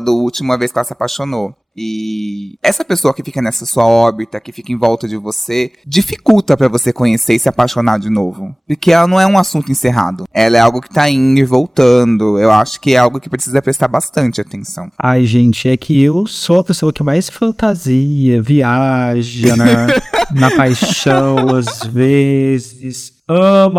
do última vez que ela se apaixonou. E essa pessoa que fica nessa sua órbita, que fica em volta de você, dificulta pra você conhecer e se apaixonar de novo. Porque ela não é um assunto encerrado. Ela é algo que tá indo e voltando. Eu acho que é algo que precisa prestar bastante atenção. Ai, gente, é que eu sou a pessoa que mais fantasia, viaja na, na paixão, às vezes. Amo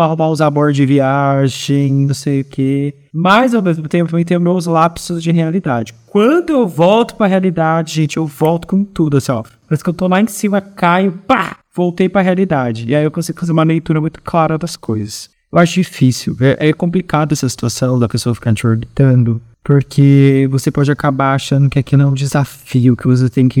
arrumar os amor de viagem, não sei o quê. Mas, ao mesmo tempo, eu tenho meus lapsos de realidade. Quando eu volto pra realidade, gente, eu volto com tudo, assim, ó. Parece que eu tô lá em cima, caio, pá! Voltei pra realidade. E aí eu consigo fazer uma leitura muito clara das coisas. Eu acho difícil. É, é complicado essa situação da pessoa ficar te orbitando. Porque você pode acabar achando que aquilo é um desafio que você tem que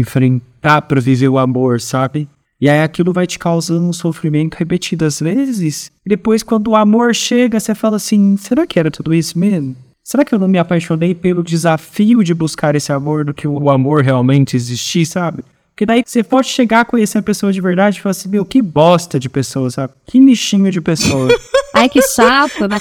enfrentar pra viver o amor, sabe? E aí aquilo vai te causando um sofrimento repetidas vezes. E depois, quando o amor chega, você fala assim: será que era tudo isso mesmo? Será que eu não me apaixonei pelo desafio de buscar esse amor do que o amor realmente existir, sabe? Porque daí você pode chegar a conhecer a pessoa de verdade e falar assim, meu, que bosta de pessoa, sabe? Que nichinho de pessoa. Ai, que chato, né?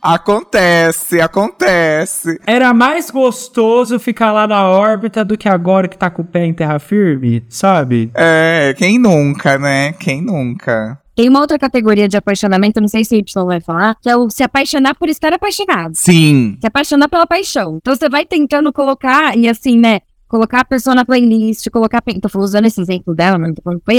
Acontece, acontece. Era mais gostoso ficar lá na órbita do que agora que tá com o pé em terra firme, sabe? É, quem nunca, né? Quem nunca? Tem uma outra categoria de apaixonamento, não sei se o Y vai falar, que é o se apaixonar por estar apaixonado. Sim. Se apaixonar pela paixão. Então você vai tentando colocar, e assim, né? Colocar a pessoa na playlist, colocar. Tô usando esse exemplo dela, mas não tô falando foi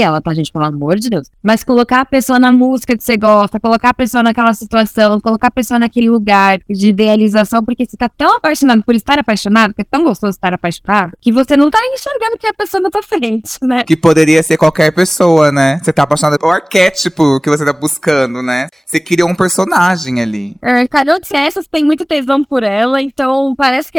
ela, tá, gente? Pelo amor de Deus. Mas colocar a pessoa na música que você gosta, colocar a pessoa naquela situação, colocar a pessoa naquele lugar de idealização, porque você tá tão apaixonado por estar apaixonado, que é tão gostoso estar apaixonado, que você não tá enxergando que é a pessoa na tua frente, né? Que poderia ser qualquer pessoa, né? Você tá apaixonado pelo arquétipo que você tá buscando, né? Você criou um personagem ali. É, Calhou de você tem muito tesão por ela, então parece que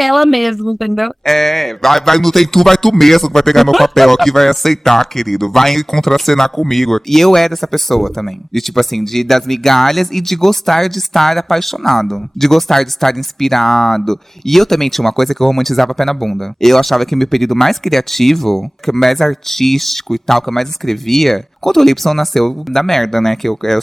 é ela mesmo, entendeu? É, Vai, vai, não tem tu, vai tu mesmo que vai pegar meu papel aqui vai aceitar, querido. Vai contracenar comigo. E eu era essa pessoa também. De tipo assim, de das migalhas e de gostar de estar apaixonado. De gostar de estar inspirado. E eu também tinha uma coisa que eu romantizava pé na bunda. Eu achava que o meu período mais criativo, que mais artístico e tal, que eu mais escrevia, quando o Lipson nasceu da merda, né? Que eu, eu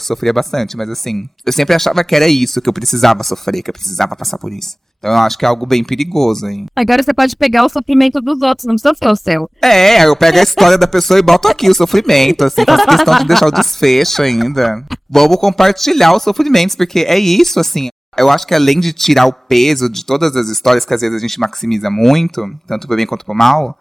sofria bastante, mas assim, eu sempre achava que era isso, que eu precisava sofrer, que eu precisava passar por isso. Então eu acho que é algo bem perigoso, hein? Agora você pode pegar o sofrimento dos outros, não precisa ser o seu. É, eu pego a história da pessoa e boto aqui o sofrimento, assim, faço questão de deixar o desfecho ainda. Vamos compartilhar os sofrimentos, porque é isso, assim. Eu acho que além de tirar o peso de todas as histórias que às vezes a gente maximiza muito, tanto pro bem quanto pro mal,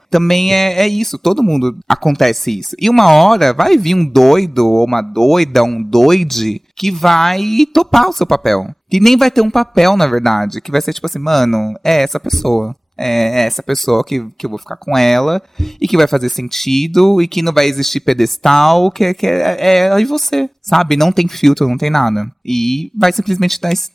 também é, é isso, todo mundo acontece isso. E uma hora vai vir um doido, ou uma doida, um doide, que vai topar o seu papel. Que nem vai ter um papel, na verdade, que vai ser tipo assim, mano, é essa pessoa. É essa pessoa que, que eu vou ficar com ela e que vai fazer sentido e que não vai existir pedestal, que, é- que é, é ela e você, sabe? Não tem filtro, não tem nada. E vai simplesmente dar esse,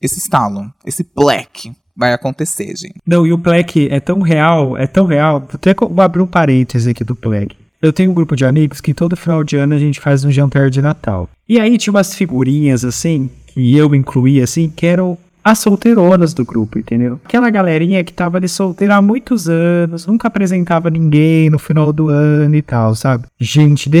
esse estalo, esse black. Vai acontecer, gente. Não, e o Black é tão real, é tão real. Vou até abrir um parêntese aqui do Black. Eu tenho um grupo de amigos que todo final de ano a gente faz um jantar de Natal. E aí tinha umas figurinhas assim, que eu incluí assim, que eram as solteironas do grupo, entendeu? Aquela galerinha que tava ali solteira há muitos anos, nunca apresentava ninguém no final do ano e tal, sabe? Gente, de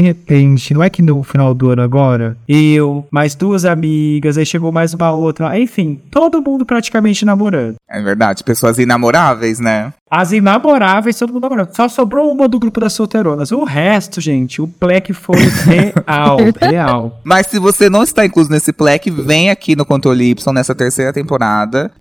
repente, não é que no final do ano agora, eu, mais duas amigas, aí chegou mais uma outra, enfim, todo mundo praticamente namorando. É verdade, pessoas inamoráveis, né? As inamoráveis, todo mundo namorando. Só sobrou uma do grupo das solteironas. O resto, gente, o Black foi real, real. Mas se você não está incluso nesse Black, vem aqui no Controle Y nessa terceira temporada,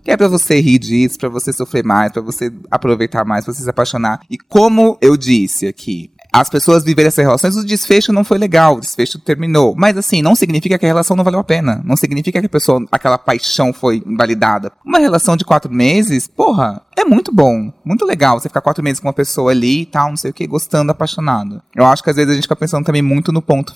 que é pra você rir disso, pra você sofrer mais, pra você aproveitar mais, pra você se apaixonar. E como eu disse aqui, as pessoas viveram essas relações, o desfecho não foi legal, o desfecho terminou. Mas assim, não significa que a relação não valeu a pena. Não significa que a pessoa, aquela paixão foi invalidada. Uma relação de quatro meses, porra, é muito bom. Muito legal você ficar quatro meses com uma pessoa ali e tal, não sei o que, gostando, apaixonado. Eu acho que às vezes a gente fica pensando também muito no ponto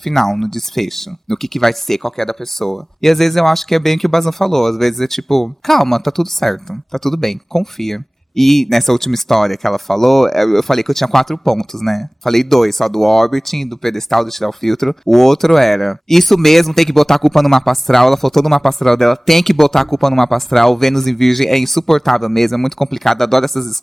final, no desfecho. No que, que vai ser qualquer da pessoa. E às vezes eu acho que é bem o que o Bazan falou. Às vezes é tipo, calma, tá tudo certo. Tá tudo bem, confia. E nessa última história que ela falou, eu falei que eu tinha quatro pontos, né? Falei dois, só do orbiting, do pedestal, do tirar o filtro. O outro era, isso mesmo, tem que botar a culpa no mapa astral. Ela falou todo no mapa astral dela, tem que botar a culpa no mapa astral. Vênus em Virgem é insuportável mesmo, é muito complicado. Adoro essas,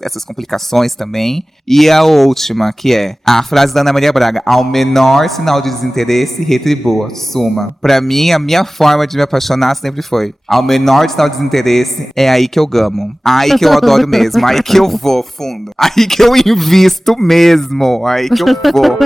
essas complicações também. E a última, que é a frase da Ana Maria Braga: ao menor sinal de desinteresse, retribua, suma. Pra mim, a minha forma de me apaixonar sempre foi: ao menor sinal de desinteresse, é aí que eu gamo. Aí que eu adoro mesmo. Aí que eu vou fundo. Aí que eu invisto mesmo. Aí que eu vou.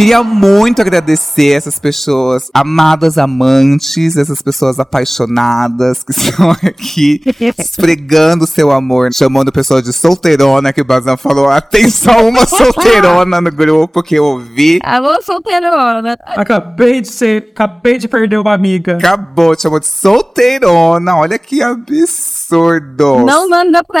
Queria muito agradecer essas pessoas, amadas amantes, essas pessoas apaixonadas que estão aqui esfregando seu amor, chamando pessoa de solteirona, que o Bazan falou. Ah, tem só uma solteirona no grupo que eu ouvi. Alô, solteirona. Acabei de ser. Acabei de perder uma amiga. Acabou, te chamou de solteirona. Olha que absurdo. Não manda pra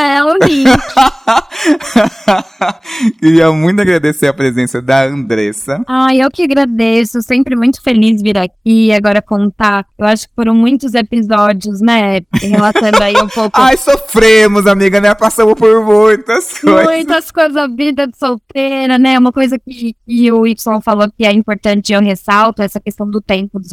ela o link. Queria muito agradecer a presença da Andressa. Ai, eu que agradeço. Sempre muito feliz vir aqui e agora contar. Eu acho que foram muitos episódios, né? Relatando aí um pouco. Ai, sofremos, amiga, né? Passamos por muitas coisas. Muitas coisas da vida de solteira, né? Uma coisa que, que o Y falou que é importante, eu ressalto, essa questão do tempo dos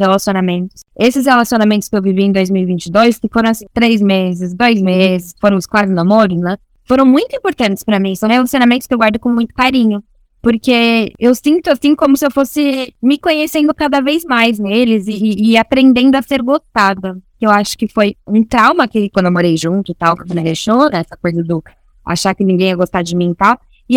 relacionamentos. Esses relacionamentos que eu vivi em 2022, que foram assim, três meses, dois meses, foram os quase namoros, né? Foram muito importantes pra mim. São relacionamentos que eu guardo com muito carinho. Porque eu sinto assim como se eu fosse me conhecendo cada vez mais neles e, e aprendendo a ser gostada. Eu acho que foi um trauma que quando eu morei junto e tal, que me deixou, né? Essa coisa do achar que ninguém ia gostar de mim e tal. E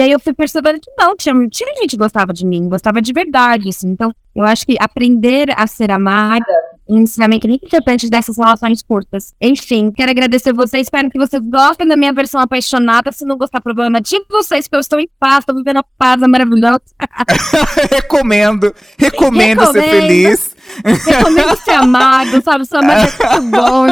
aí eu fui percebendo que não, tinha, tinha gente que gostava de mim, gostava de verdade, assim. Então, eu acho que aprender a ser amada um ensinamento muito importante dessas relações curtas. Enfim, quero agradecer vocês, espero que vocês gostem da minha versão apaixonada. Se não gostar, problema de vocês, porque eu estou em paz, estou vivendo a paz, é maravilhosa. recomendo, recomendo ser Recomendo. feliz. Recomendo ser amado, sabe? Ser amado é muito bom,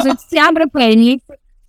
gente. Se abra pra ele.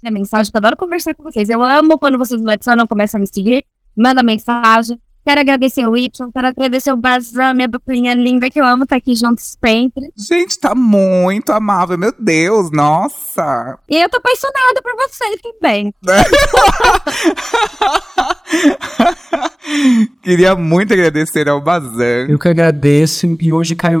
É mensagem, eu adoro conversar com vocês. Eu amo quando vocês me adicionam, começam a me seguir. Manda mensagem. Quero agradecer o Y, quero agradecer o Bazan, minha duplinha linda, que eu amo estar aqui juntos sempre. Gente, tá muito amável, meu Deus, nossa. E eu tô apaixonada por você também. Queria muito agradecer ao Bazan. Eu que agradeço e hoje caiu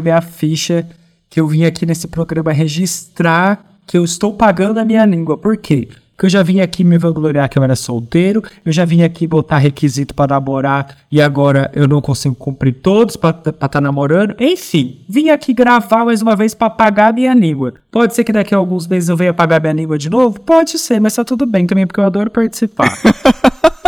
minha ficha que eu vim aqui nesse programa registrar que eu estou pagando a minha língua. Por quê? Porque eu já vim aqui me vangloriar que eu era solteiro, eu já vim aqui botar requisito para namorar e agora eu não consigo cumprir todos para estar namorando. Enfim, vim aqui gravar mais uma vez para pagar minha língua. Pode ser que daqui a alguns meses eu venha pagar minha língua de novo? Pode ser, mas tá tudo bem também, porque eu adoro participar.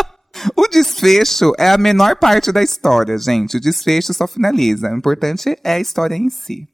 O desfecho é a menor parte da história, gente. O desfecho só finaliza. O importante é a história em si.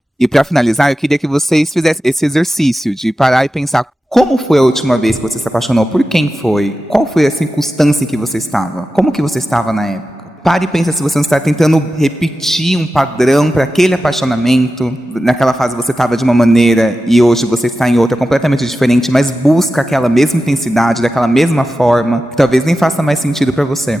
E pra finalizar, eu queria que vocês fizessem esse exercício de parar e pensar como foi a última vez que você se apaixonou? Por quem foi? Qual foi a circunstância em que você estava? Como que você estava na época? Pare e pensa se você não está tentando repetir um padrão para aquele apaixonamento. Naquela fase você estava de uma maneira e hoje você está em outra completamente diferente, mas busca aquela mesma intensidade, daquela mesma forma, que talvez nem faça mais sentido para você.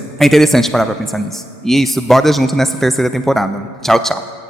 É interessante parar para pensar nisso. E é isso, bora junto nessa terceira temporada. Tchau, tchau.